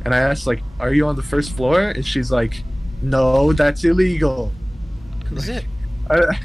and I asked like, "Are you on the first floor?" And she's like, "No, that's illegal." Is it? I,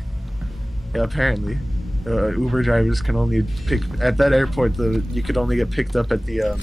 yeah, apparently, uh, Uber drivers can only pick at that airport. The you could only get picked up at the um,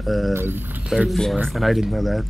uh, third floor, and I didn't know that.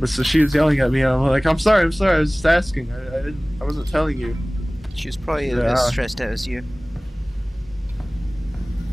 But so she was yelling at me, and I'm like, "I'm sorry, I'm sorry. I was just asking. I, I didn't. I wasn't telling you." She was probably Yeah. as stressed out as you.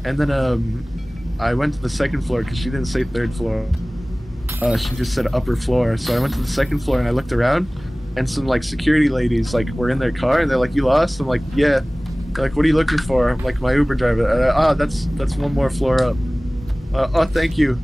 And then um, I went to the second floor because she didn't say third floor. Uh, she just said upper floor. So I went to the second floor and I looked around, and some like security ladies like were in their car and they're like, "You lost?" I'm like, "Yeah." They're like, "What are you looking for?" I'm like, "My Uber driver." Uh, ah, that's that's one more floor up. Uh, oh, thank you.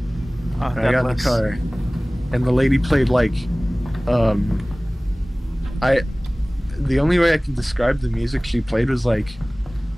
Oh, I got bless. in the car, and the lady played like, um, I. The only way I can describe the music she played was like,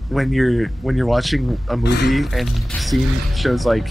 when you're when you're watching a movie and scene shows like,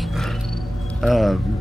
um,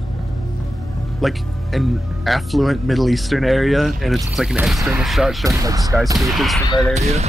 like an affluent Middle Eastern area, and it's, it's like an external shot showing like skyscrapers from that area.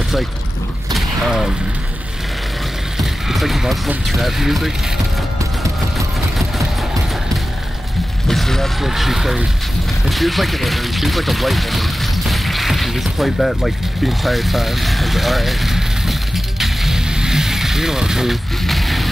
It's like, um, it's like Muslim trap music. So that's what she played. And she was like a, she was like a white woman. She just played that like the entire time. I was like, alright. You don't want to move.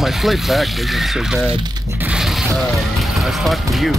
My flight back isn't so bad. Um, I was talking to you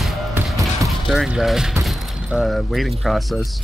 during that uh, waiting process.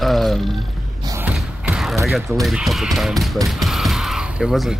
Um, yeah, I got delayed a couple times, but it wasn't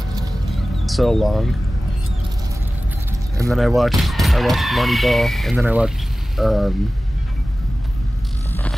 so long. And then I watched I watched Moneyball, and then I watched um,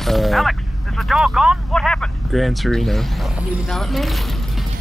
uh, Alex, is the dog gone? What happened? Gran Torino. New development?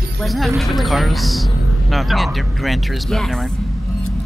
You blend Isn't that into with it. Cars? No, I'm thinking of Gran Turismo. Yes. Never mind.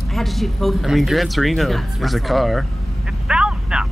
I had to shoot both of I mean, It Gran Torino nuts, is a car. It sounds nuts.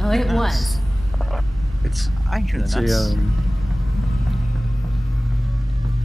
Oh, it Nuts. was. It's I can hear it's the nuts. a um.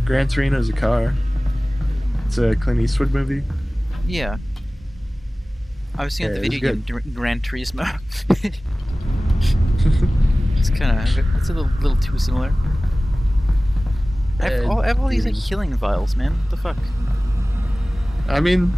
Gran Torino is a car. It's a Clint Eastwood movie. Yeah. I was seeing Yeah, the video game Dr- Gran Turismo. it's kind of it's a little, little too similar. I have, all, I have all these like dude. killing vials, man. What the fuck? I mean,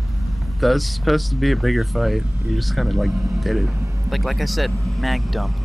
that's supposed to be a bigger fight. You just kind of like did it. Like like I said, mag dump.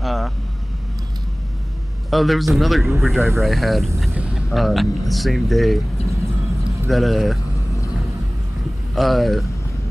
Uh, Oh, there was another Uber driver I had um, the same day that uh uh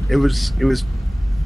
it was it was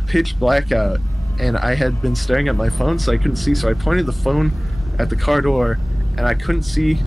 pitch black out and I had been staring at my phone so I couldn't see so I pointed the phone at the car door and I couldn't see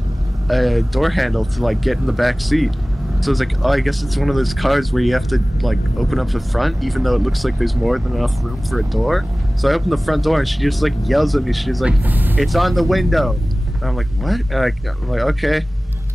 a door handle to like get in the back seat. So I was like, oh, I guess it's one of those cars where you have to like open up the front, even though it looks like there's more than enough room for a door. So I opened the front door, and she just like yells at me. She's like, "It's on the window." And I'm like, "What?" And I, I'm like, "Okay."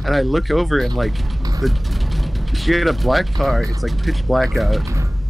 And I look over, and like, the she had a black car. It's like pitch black out,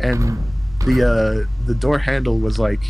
and the uh the door handle was like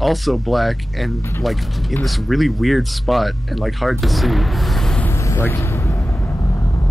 also black and like in this really weird spot and like hard to see. Like,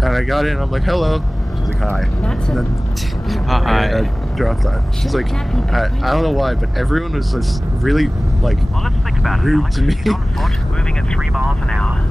and I got in. I'm like, "Hello." She's like, "Hi." And then hi. I, I dropped that. She's like, Shouldn't that be I, I don't know why, but everyone was just really like, Well, let's think about it, Rude Alex. to me. He's on foot, moving at three miles an hour.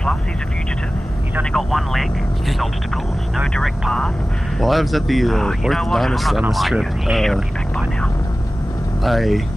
Plus, he's a fugitive. He's only got one leg. There's obstacles, no direct path. while I was at the uh, Oh, you know what? I'm orthodontist on this trip, to you. Uh, back by now. I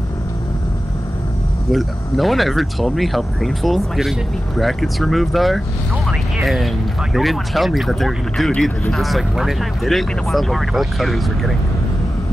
was. No one ever told me how painful So getting brackets removed are, Normally, yes. and they didn't one tell me that they were going to do it either. They just like went in and did it, and the it ones felt like bolt cutters you. were getting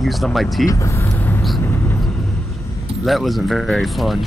used on my teeth. That wasn't very fun.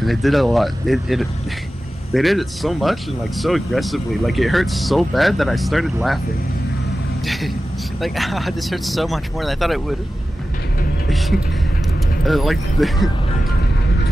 And they did it a lot. It, it they did it so much and like so aggressively. Like it hurt so bad that I started laughing. like ah, this hurts so much more than I thought it would. Uh, like the,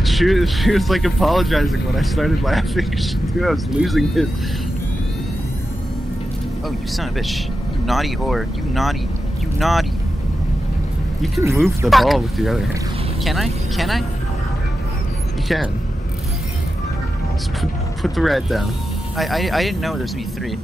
she was, she was like apologizing when I started laughing. She knew I was losing it. Oh, you son of a bitch! You naughty whore! You naughty! You naughty! You can move the ball with your other hand. Can I? Can I? Can. Just put, put the rat down. I I, I didn't know there was gonna be three.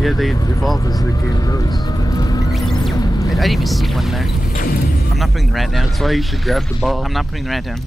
Yeah, they evolve as the game goes. I, I didn't even see one there. I'm not putting the rat down. That's why you should grab the ball. I'm not putting the rat down.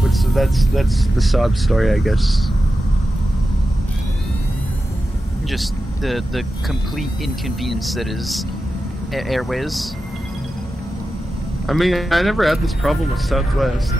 What's that's that's the sob story, I guess. Just the the complete inconvenience that is Airways. I mean, I never had this problem with Southwest.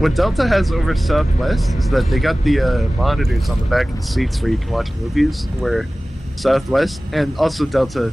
What Delta has over Southwest is that they got the uh, monitors on the back of the seats where you can watch movies. Where Southwest and also Delta,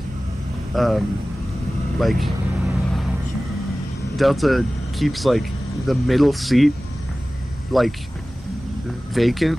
um, like Delta keeps like the middle seat like vacant,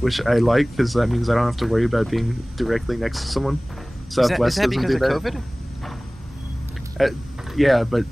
which I like because that means I don't have to worry about being directly next to someone. Is that, is Southwest that doesn't because do of that. COVID? Yeah, but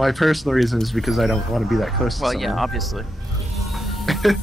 my personal reason is because I don't want to be that close. To people. Well, yeah, obviously.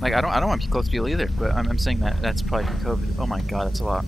Like I don't I don't want to be close to people either, but I'm, I'm saying that that's probably for COVID. Oh my god, that's a lot.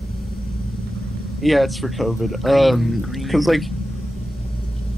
yeah, it's for COVID. Um, because like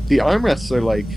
the armrests are like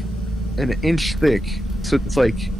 an inch thick, so it's like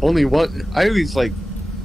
only one. I always like,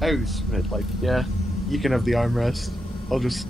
I always admit like, yeah, you can have the armrest. I'll just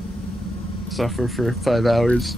suffer for five hours.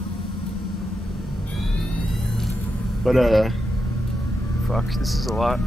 But uh, Fuck, this is a lot.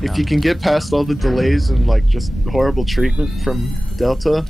if Yeah. you can get past all the delays and like just horrible treatment from Delta,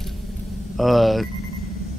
uh,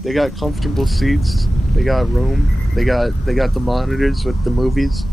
they got comfortable seats, they got room, they got they got the monitors with the movies.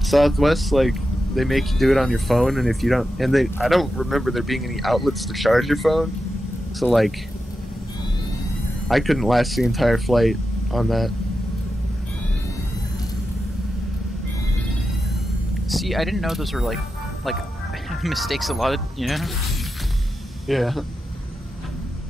Southwest, like they make you do it on your phone, and if you don't, and they, I don't remember there being any outlets to charge your phone, so like, I couldn't last the entire flight on that. See, I didn't know those were like like mistakes a lot of you know. Yeah.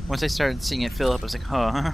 Once I started seeing it fill up, I was like, huh.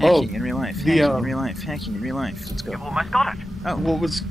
Oh, Hacking in real life. the, Hacking um, in real life. Hacking in real life. Let's go. You've almost got it. Oh, What was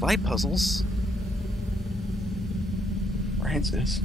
light puzzles. Francis?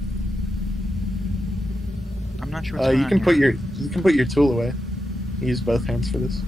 Not sure. Uh, you can here. put your you can put your tool away. Use both hands for this.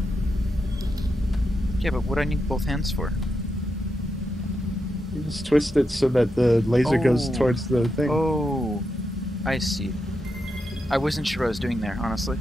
Yeah, but what do I need both hands for? You just twist it so that the laser goes Oh. towards the thing. Oh, I see. I wasn't sure what I was doing there, honestly.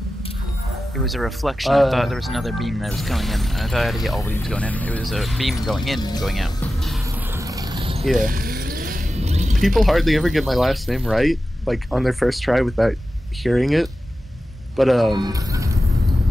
It was a reflection. I Uh. thought there was another beam that was coming in. I thought I had to get all the beams going in. It was a beam going in and going out. Yeah. People hardly ever get my last name right, like on their first try without hearing it. But um,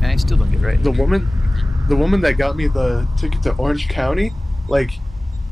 And I still don't get right. the woman, the woman that got me the ticket to Orange County, like,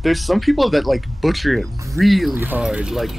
there's some people that like butcher it really hard. Like,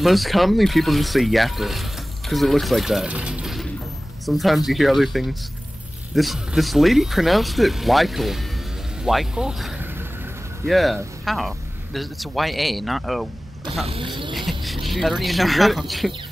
most commonly people just say Yakko because it looks like that. Sometimes you hear other things. This this lady pronounced it Wykel. Weichel? Yeah. How? It's a YA, not a. Not, She, I don't even she know how.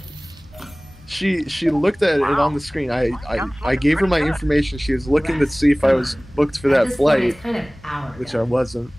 She she looked at it on the screen. I, I I gave her my information. She was looking to see if I was booked for that flight, it's kind of our which. I wasn't.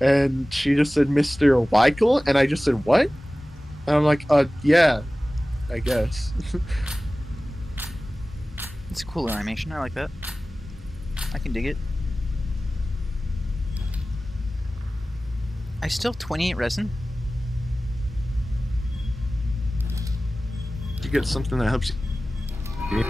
And she just said Mr. Weichel, and I just said what? And I'm like, uh, yeah, I guess. It's a cool animation. I like that. I can dig it. I still have 28 resin. You get something that helps you.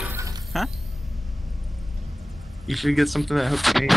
Huh? You should get something that helps you.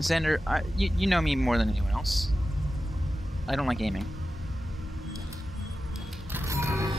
Xander, I, you, you know me more than anyone else. I don't like aiming.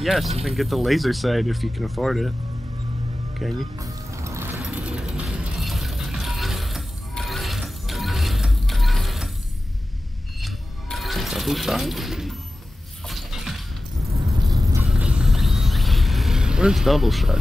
Yes, and then get the laser sight if you can afford it. Can you? Double shot? Where's double shot?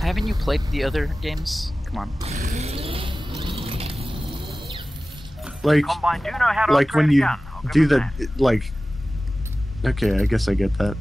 Haven't you played the other games? Come on. Like, Combine do know how to like when you gun. I'll give do the that. like. Okay, I guess I get that.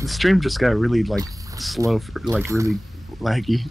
The stream just got really like slow, for, like really laggy.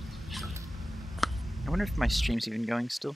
I wonder if my stream's even going still.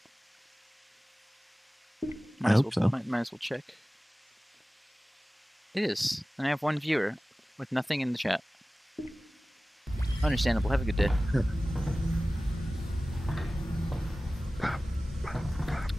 I Might as hope well, so. Might, might as well check. It is, and I have one viewer with nothing in the chat. Understandable. Have a good day.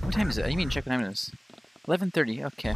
what time is it? I didn't even check what time it is. 11:30. Okay.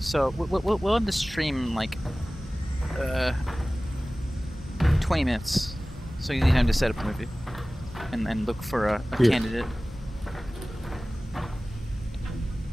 So we- we- we'll, we'll end the stream in, like uh 20 minutes, so you need time to set up the movie and and look for a, a Yeah. candidate.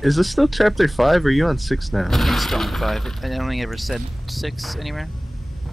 Is this still chapter five? Or are you on six now? I'm still on five. I don't think it ever said six anywhere,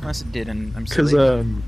unless it did, and I'm Because um,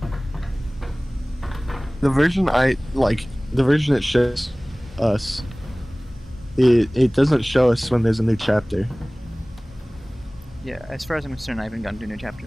the version I like, the version it shows us, it it doesn't show us when there's a new chapter. yeah, as far as I'm concerned, I haven't gotten to a new chapter.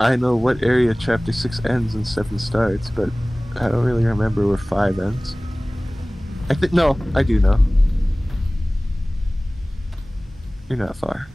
I know what area chapter six ends and seven starts, but I don't really remember where five ends. I think no, I do know. You're not far.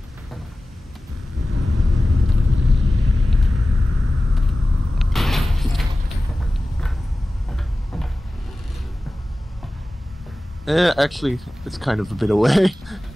Eh, actually, it's kind of a bit away.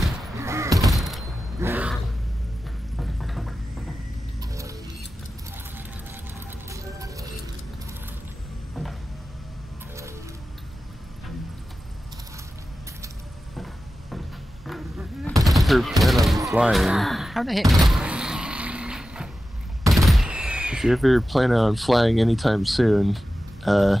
If you're planning on flying anytime soon, uh,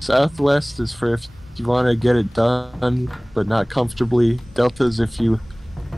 Southwest is for if you want to get it done, but not comfortably. Delta's if you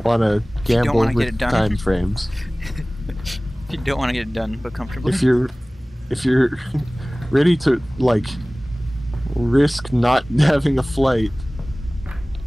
want to gamble with time frames. If you don't want to get it done, but comfortably. if you're if you're ready to like risk not having a flight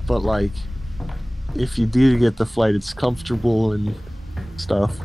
but like if you do get the flight it's comfortable and stuff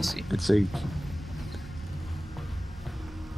I see. it's a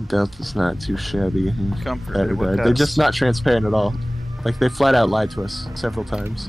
Delta's not too shabby Comfort. better at what guide. they're just not transparent at all like they flat out lied to us several times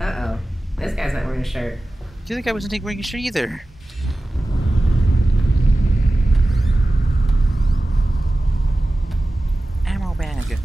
Uh oh. This guy's not wearing a shirt. Do you think I wasn't taking wearing a shirt either? Ammo bag.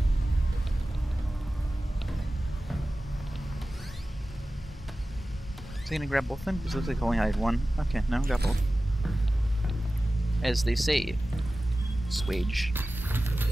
Is he gonna grab both of them? Because it looks like I only had one. Okay, no, got both. As they say, swage.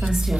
Let's.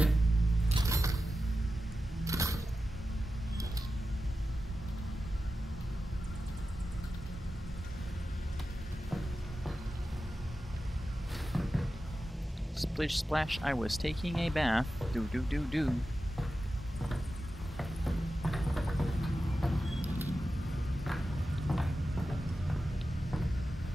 Splish splash, I was taking a bath. Do do do do.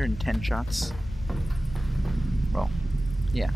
Hundred and ten shots. Well, yeah.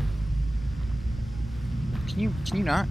Can you can you not?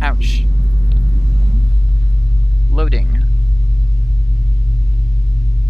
Ouch. Loading.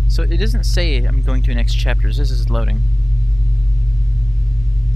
So it doesn't say I'm going to next chapters. This is loading.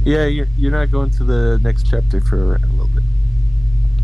Yeah you're, you're not going to the next chapter for a little bit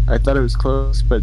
i thought it was close but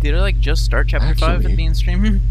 Did I like just start chapter five Actually- at being stream?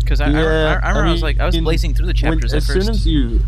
Because I, I, I, Yeah, I remember I, was like I was mean, blazing through the when- chapters as at first. soon as you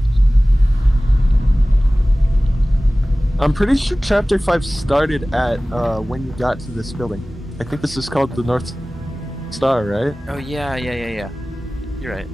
i'm pretty sure chapter 5 started at uh, when you got to this building i think this is called the north star right Oh yeah, yeah, yeah, yeah. You're right.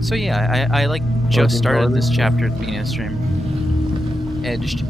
So yeah, I, I like just started this chapter at the beginning of the stream. Edged.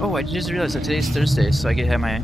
Oh, I just realized that today's Thursday, so I get to have my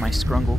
my scrungle.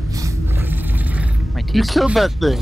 My you killed that thing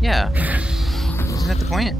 Yeah. Isn't that the point?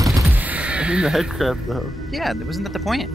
i mean the head crab though Yeah, wasn't that the point?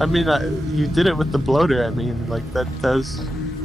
i mean I, you did it with the bloater i mean like that does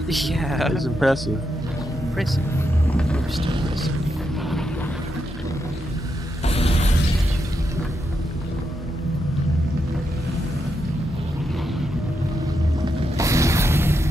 Yeah. is impressive Impressive. Most impressive.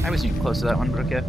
I wasn't even close to that one, but okay.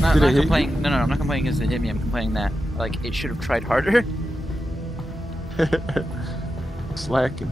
Not, Did it not hit you? complaining. No, no, I'm not complaining because it hit me. I'm complaining that like it should have tried harder. slacking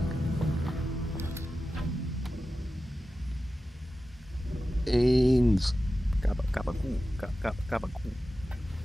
Ains. Gabba gabba goo, gabba gabba gabba goo.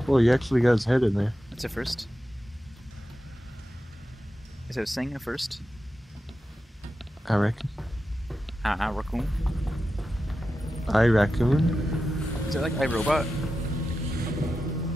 Well, he actually got his head in there. That's a first. Is that a saying a first? I reckon. Ah, ah, raccoon. I raccoon. Is it like I robot?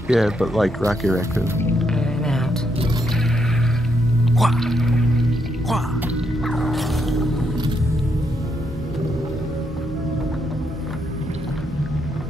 Yeah, but like Rocky Raccoon. I'm out. Wah! Wah!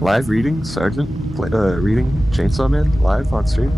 Live reading, Sergeant. Play, uh, reading Chainsaw Man live on stream.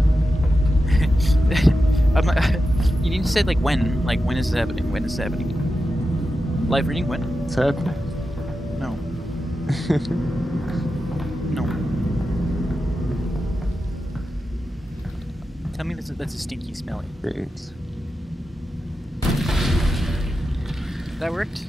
I'm not, you need to say like when, like when is it happening? When is it happening? Live reading when? It's happening. No, no. Tell me that's a, that's a stinky smelly. Great. That worked.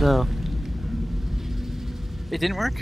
No, It didn't work.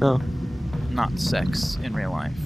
no. Not sex in real life.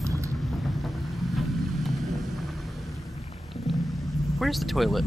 Where's the toilet?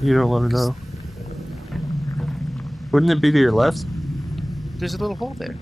You don't want to know. Wouldn't it be to your left? There's a little hole there.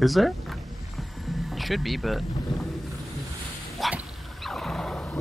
Is there? Should be, but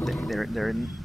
they, they're they're in.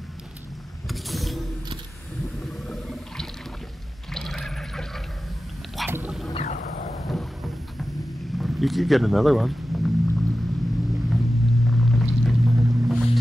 you get another one.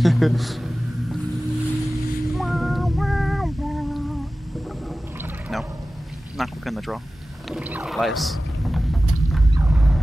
no. Not quick on the draw. Lies.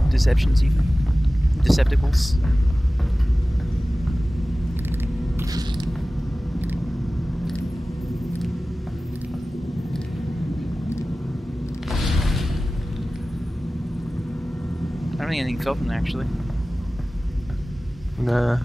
Deceptions even. Decepticles. I don't think anything fell from there, actually. Nah.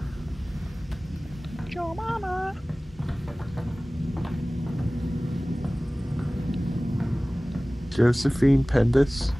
Joe Mama! Josephine Pendus.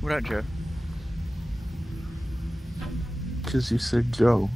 What up, Joe? Because you said Joe.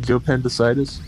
Joe Appendicitis?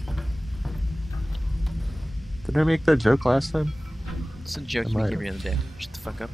Did I make that joke last time? It's a joke you make every other day. Shut the fuck up.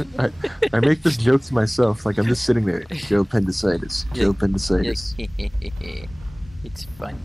I, I make this joke to myself, like I'm just sitting there. Joe Appendicitis. Joe Appendicitis. it's funny.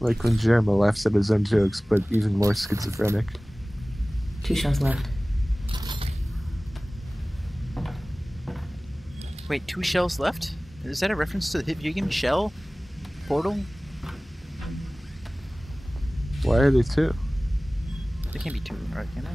like when Jeremy laughs at his own jokes, but even more schizophrenic. Two shells left. Wait, two shells left? Is that a reference to the hit game Shell? Portal? Why are they two? There can't be two, right? Can there?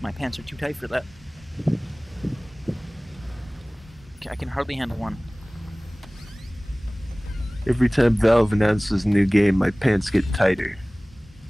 My pants are too tight for that. Okay, I can hardly handle one. Every time Valve announces a new game, my pants get tighter.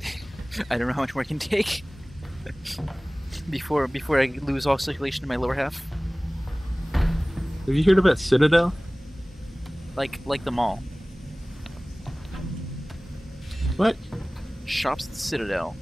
I don't know how much more I can take before before I lose all circulation in my lower half. Have you heard about Citadel? Like like the mall. What? Shops at Citadel.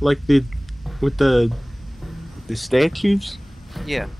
Like the with the the statues? Yeah.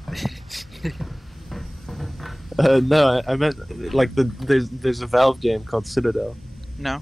Uh, no, I, I meant like the there's there's a Valve game called Citadel. no.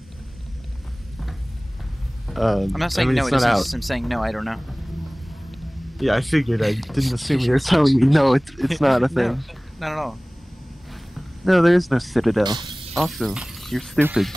Um, I'm not saying I mean, no, it not doesn't out. I'm saying no, I don't know. Yeah, I figured. I didn't assume you were telling me no. It's it's not a thing. Not at all. No, there is no Citadel. Also, you're stupid.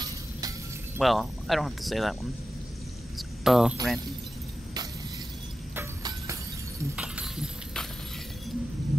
Well, I don't have to say that one. Oh, Ranty.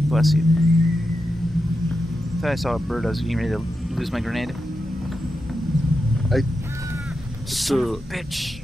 Bless you. I Thought I saw a bird. I was getting ready to lose my grenade. I. So Bitch.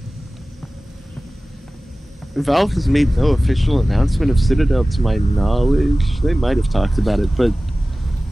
Valve has made no official announcement of Citadel to my knowledge. They might have talked about it, but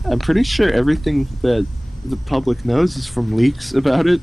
I'm pretty sure everything that the public knows is from leaks about it.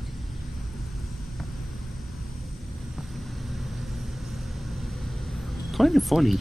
Kind of funny.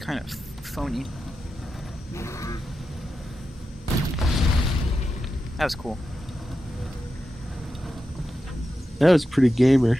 Kind of phony. That was cool. That was pretty gamer.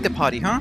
Take the party, huh?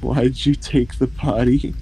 Why'd you take the potty?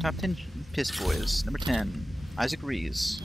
Top 10 piss boys. Number 10, Isaac Rees.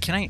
Can I?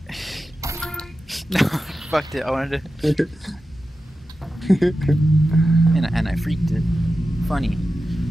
no, fucked it. I wanted to, and I, and I freaked it. Funny,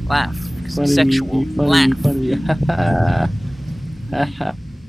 Laugh. it's sexual. laugh. funny.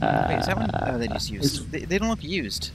Wait, is that one? Oh, they just used. They, they don't look used.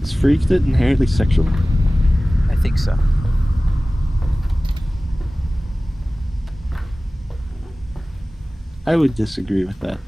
Is freaked it inherently sexual? I think so. I would disagree with that.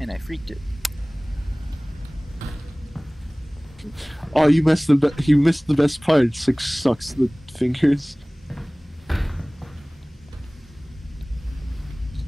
And I freaked it. Oh, you missed the be- you missed the best part. It's like sucks the fingers.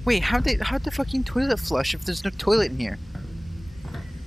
Wait, how they how'd the fucking toilet flush if there's no toilet in here?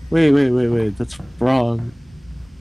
Wait, wait, wait, wait. That's wrong.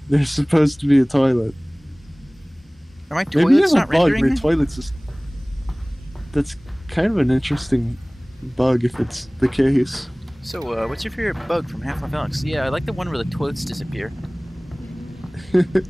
There's supposed to be a toilet. Are my Maybe you toilets have not a bug rendering? where toilets is. That's kind of an interesting bug if it's the case. So, uh, what's your favorite bug from Half-Life Alyx? Yeah, I like the one where the toilets disappear.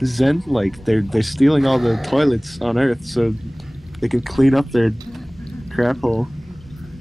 Xen, like they're they're stealing all the toilets on Earth so they can clean up their crap hole.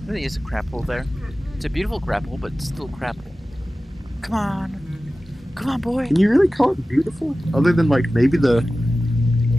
really is a crap hole there. It's a beautiful crap hole, but it's still crap hole. Come on. Come on, boy. Can you really call it beautiful? Other than like maybe the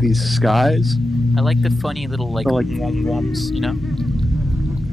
these skies, I like the funny little, like, I like- wom woms, you know?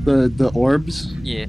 the the orbs, Yeah.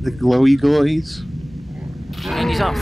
the glowy glowies. And he's off.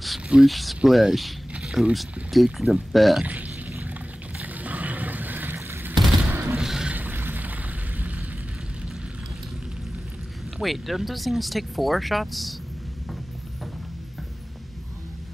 Splish splash. Who's taking a bath? Wait, don't those things take four shots?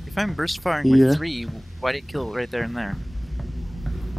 If I'm burst firing with Yeah. three, why did it kill right there and there?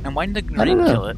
And why didn't the grenade kill it?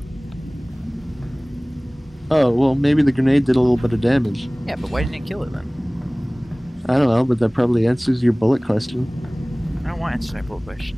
Oh well, maybe the grenade did a little bit of damage. Yeah, but why didn't it kill it then? I don't know, but that probably answers your bullet question. I don't want to answer my bullet question.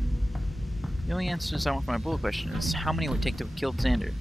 The only answers I want for my bullet question is how many would it take to kill Xander?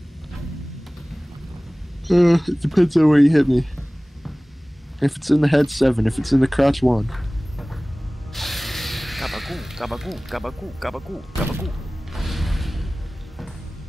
Uh, it depends on where you hit me. If it's in the head, seven. If it's in the crotch, one. Gabagoo, gabagoo, gabagoo, gabagoo, gabagoo.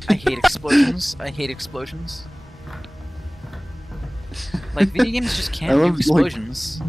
I hate explosions. I hate explosions. Like video games just can't do love, like- explosions.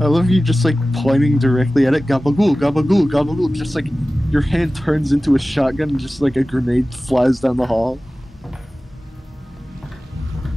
I love you just like pointing directly at it. Gabagool, gabagool, gabagool. Just like your hand turns into a shotgun and just like a grenade flies down the hall.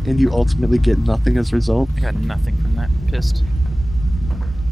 And you ultimately get nothing as a result. I got nothing from that. Pissed.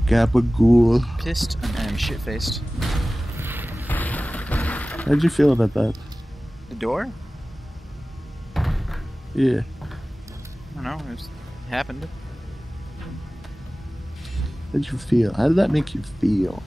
Gabagool. Pissed and I'm shit faced. How'd you feel about that? The door? Yeah. I don't know. It, it happened. How'd you feel? How did that make you feel?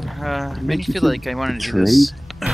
Uh, It made me you feel feel like I wanted to do this.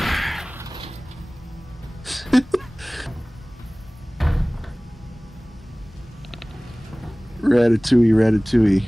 Ratatouille, ratatouille.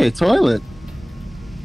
Hey, toilet.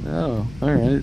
Oh, alright.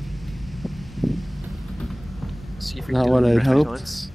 See if Not what I'd wreck hoped. toilets.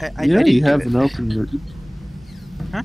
I, I, you know I you have an open. Huh?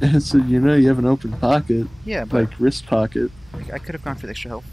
I said you know you have an open pocket, Yeah, but like wrist pocket. I could have gone for the extra health.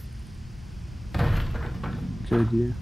Good idea.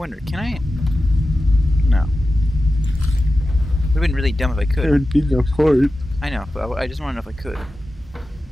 Wonder, can I? No. Would have been really dumb if I could. would be no port. I know, but I, I just want to know if I could.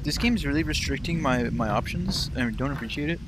This game's really restricting my my options. I don't appreciate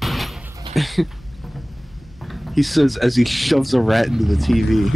it. He says as he shoves a rat into the TV.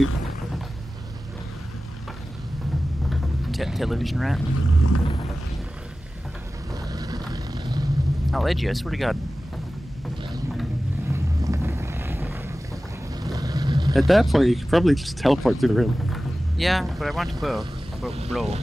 Te- television rat. I'll edge you. I swear to God. At that point, you could probably just teleport through the room. Yeah, but I want to blow. Blow.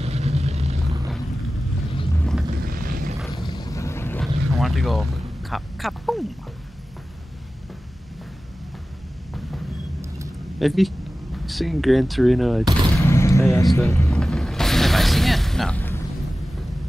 I want to go. Cop. Cop. Boom. Maybe seen Gran Torino. I, I asked that. Have I seen it? No.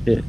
Yeah.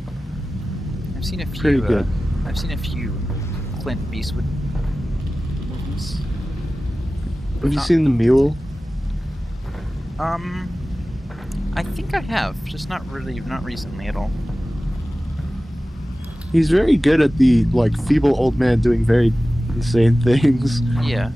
I've seen a few. Pretty uh, good. I've seen a few Clint Eastwood movies. Have you Not- seen the Mule? Um, I think I have, just not really, not recently at all. He's very good at the like feeble old man doing very insane things. Yeah.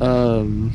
Um,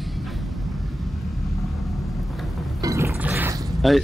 I.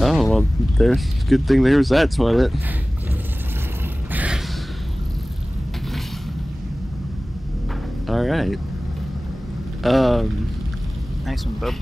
Oh well, there's good thing there was that toilet. All right. Um, Nice one, bub.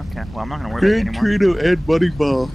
Okay, well, I'm not gonna worry about it anymore. Torino and Moneyball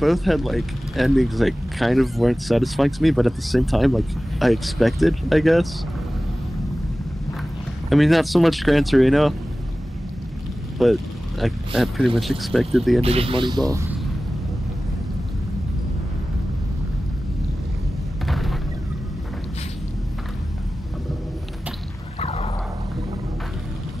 both had like endings that kind of weren't satisfying to me, but at the same time, like I expected, I guess. I mean, not so much Gran Torino. but I, I pretty much expected the ending of Moneyball.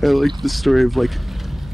I like the story of like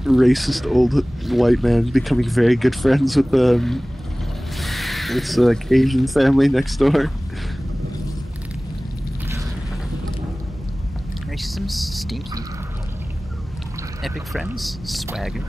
racist old white man becoming very good friends with um this like Asian family next door. Racism's stinky. Epic friends, swagger.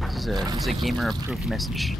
This is a this is a gamer approved message.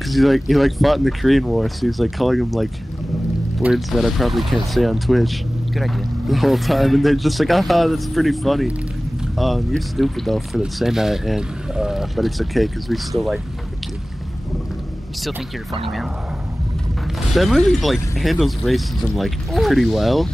Cause he like he like fought in the Korean War, so he's like calling him like words that I probably can't say on Twitch Good idea. the whole time, and they're just like, ah, that's pretty funny. Um, you're stupid though for saying that, and uh, but it's okay because we still like you. You still think you're funny man? That movie like handles racism like pretty well.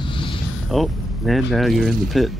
Oh, man, now you're in the pit.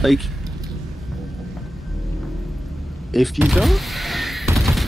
Like, if you don't,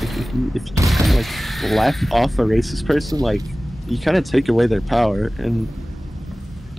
if, if you, if you kind of like laugh off a racist person, like you kind of take away their power. And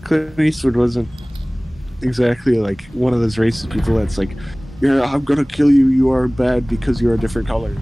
Clint Eastwood wasn't exactly like one of those racist people that's like, yeah, I'm gonna kill you. You are bad because you're a different color.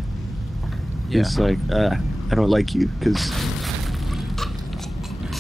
Yeah. He's like, uh, I don't like you because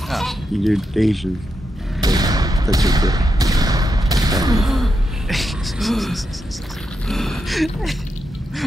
Oh. you're Asian. That's your okay.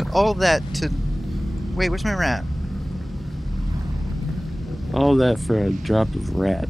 All that to. Wait, where's my rat? All that for a drop of rat.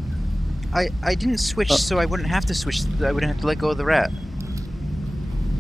I I didn't switch, Uh. so I wouldn't have to switch. I wouldn't have to let go of the rat.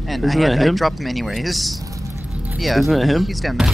And I, Isn't had, that I him? dropped him anyway. His. Yeah. Isn't that him? He's down there.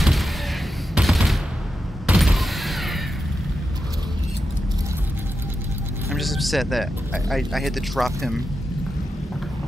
I'm just upset that I, I, I had to drop him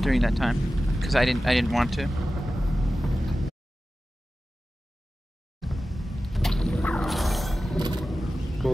during that time because I didn't I didn't want to.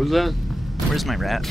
Was that? Where's my rat?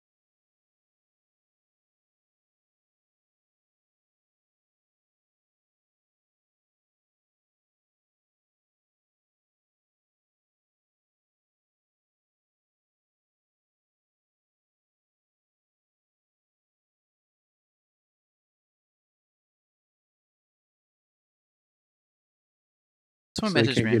Someone So messaged me.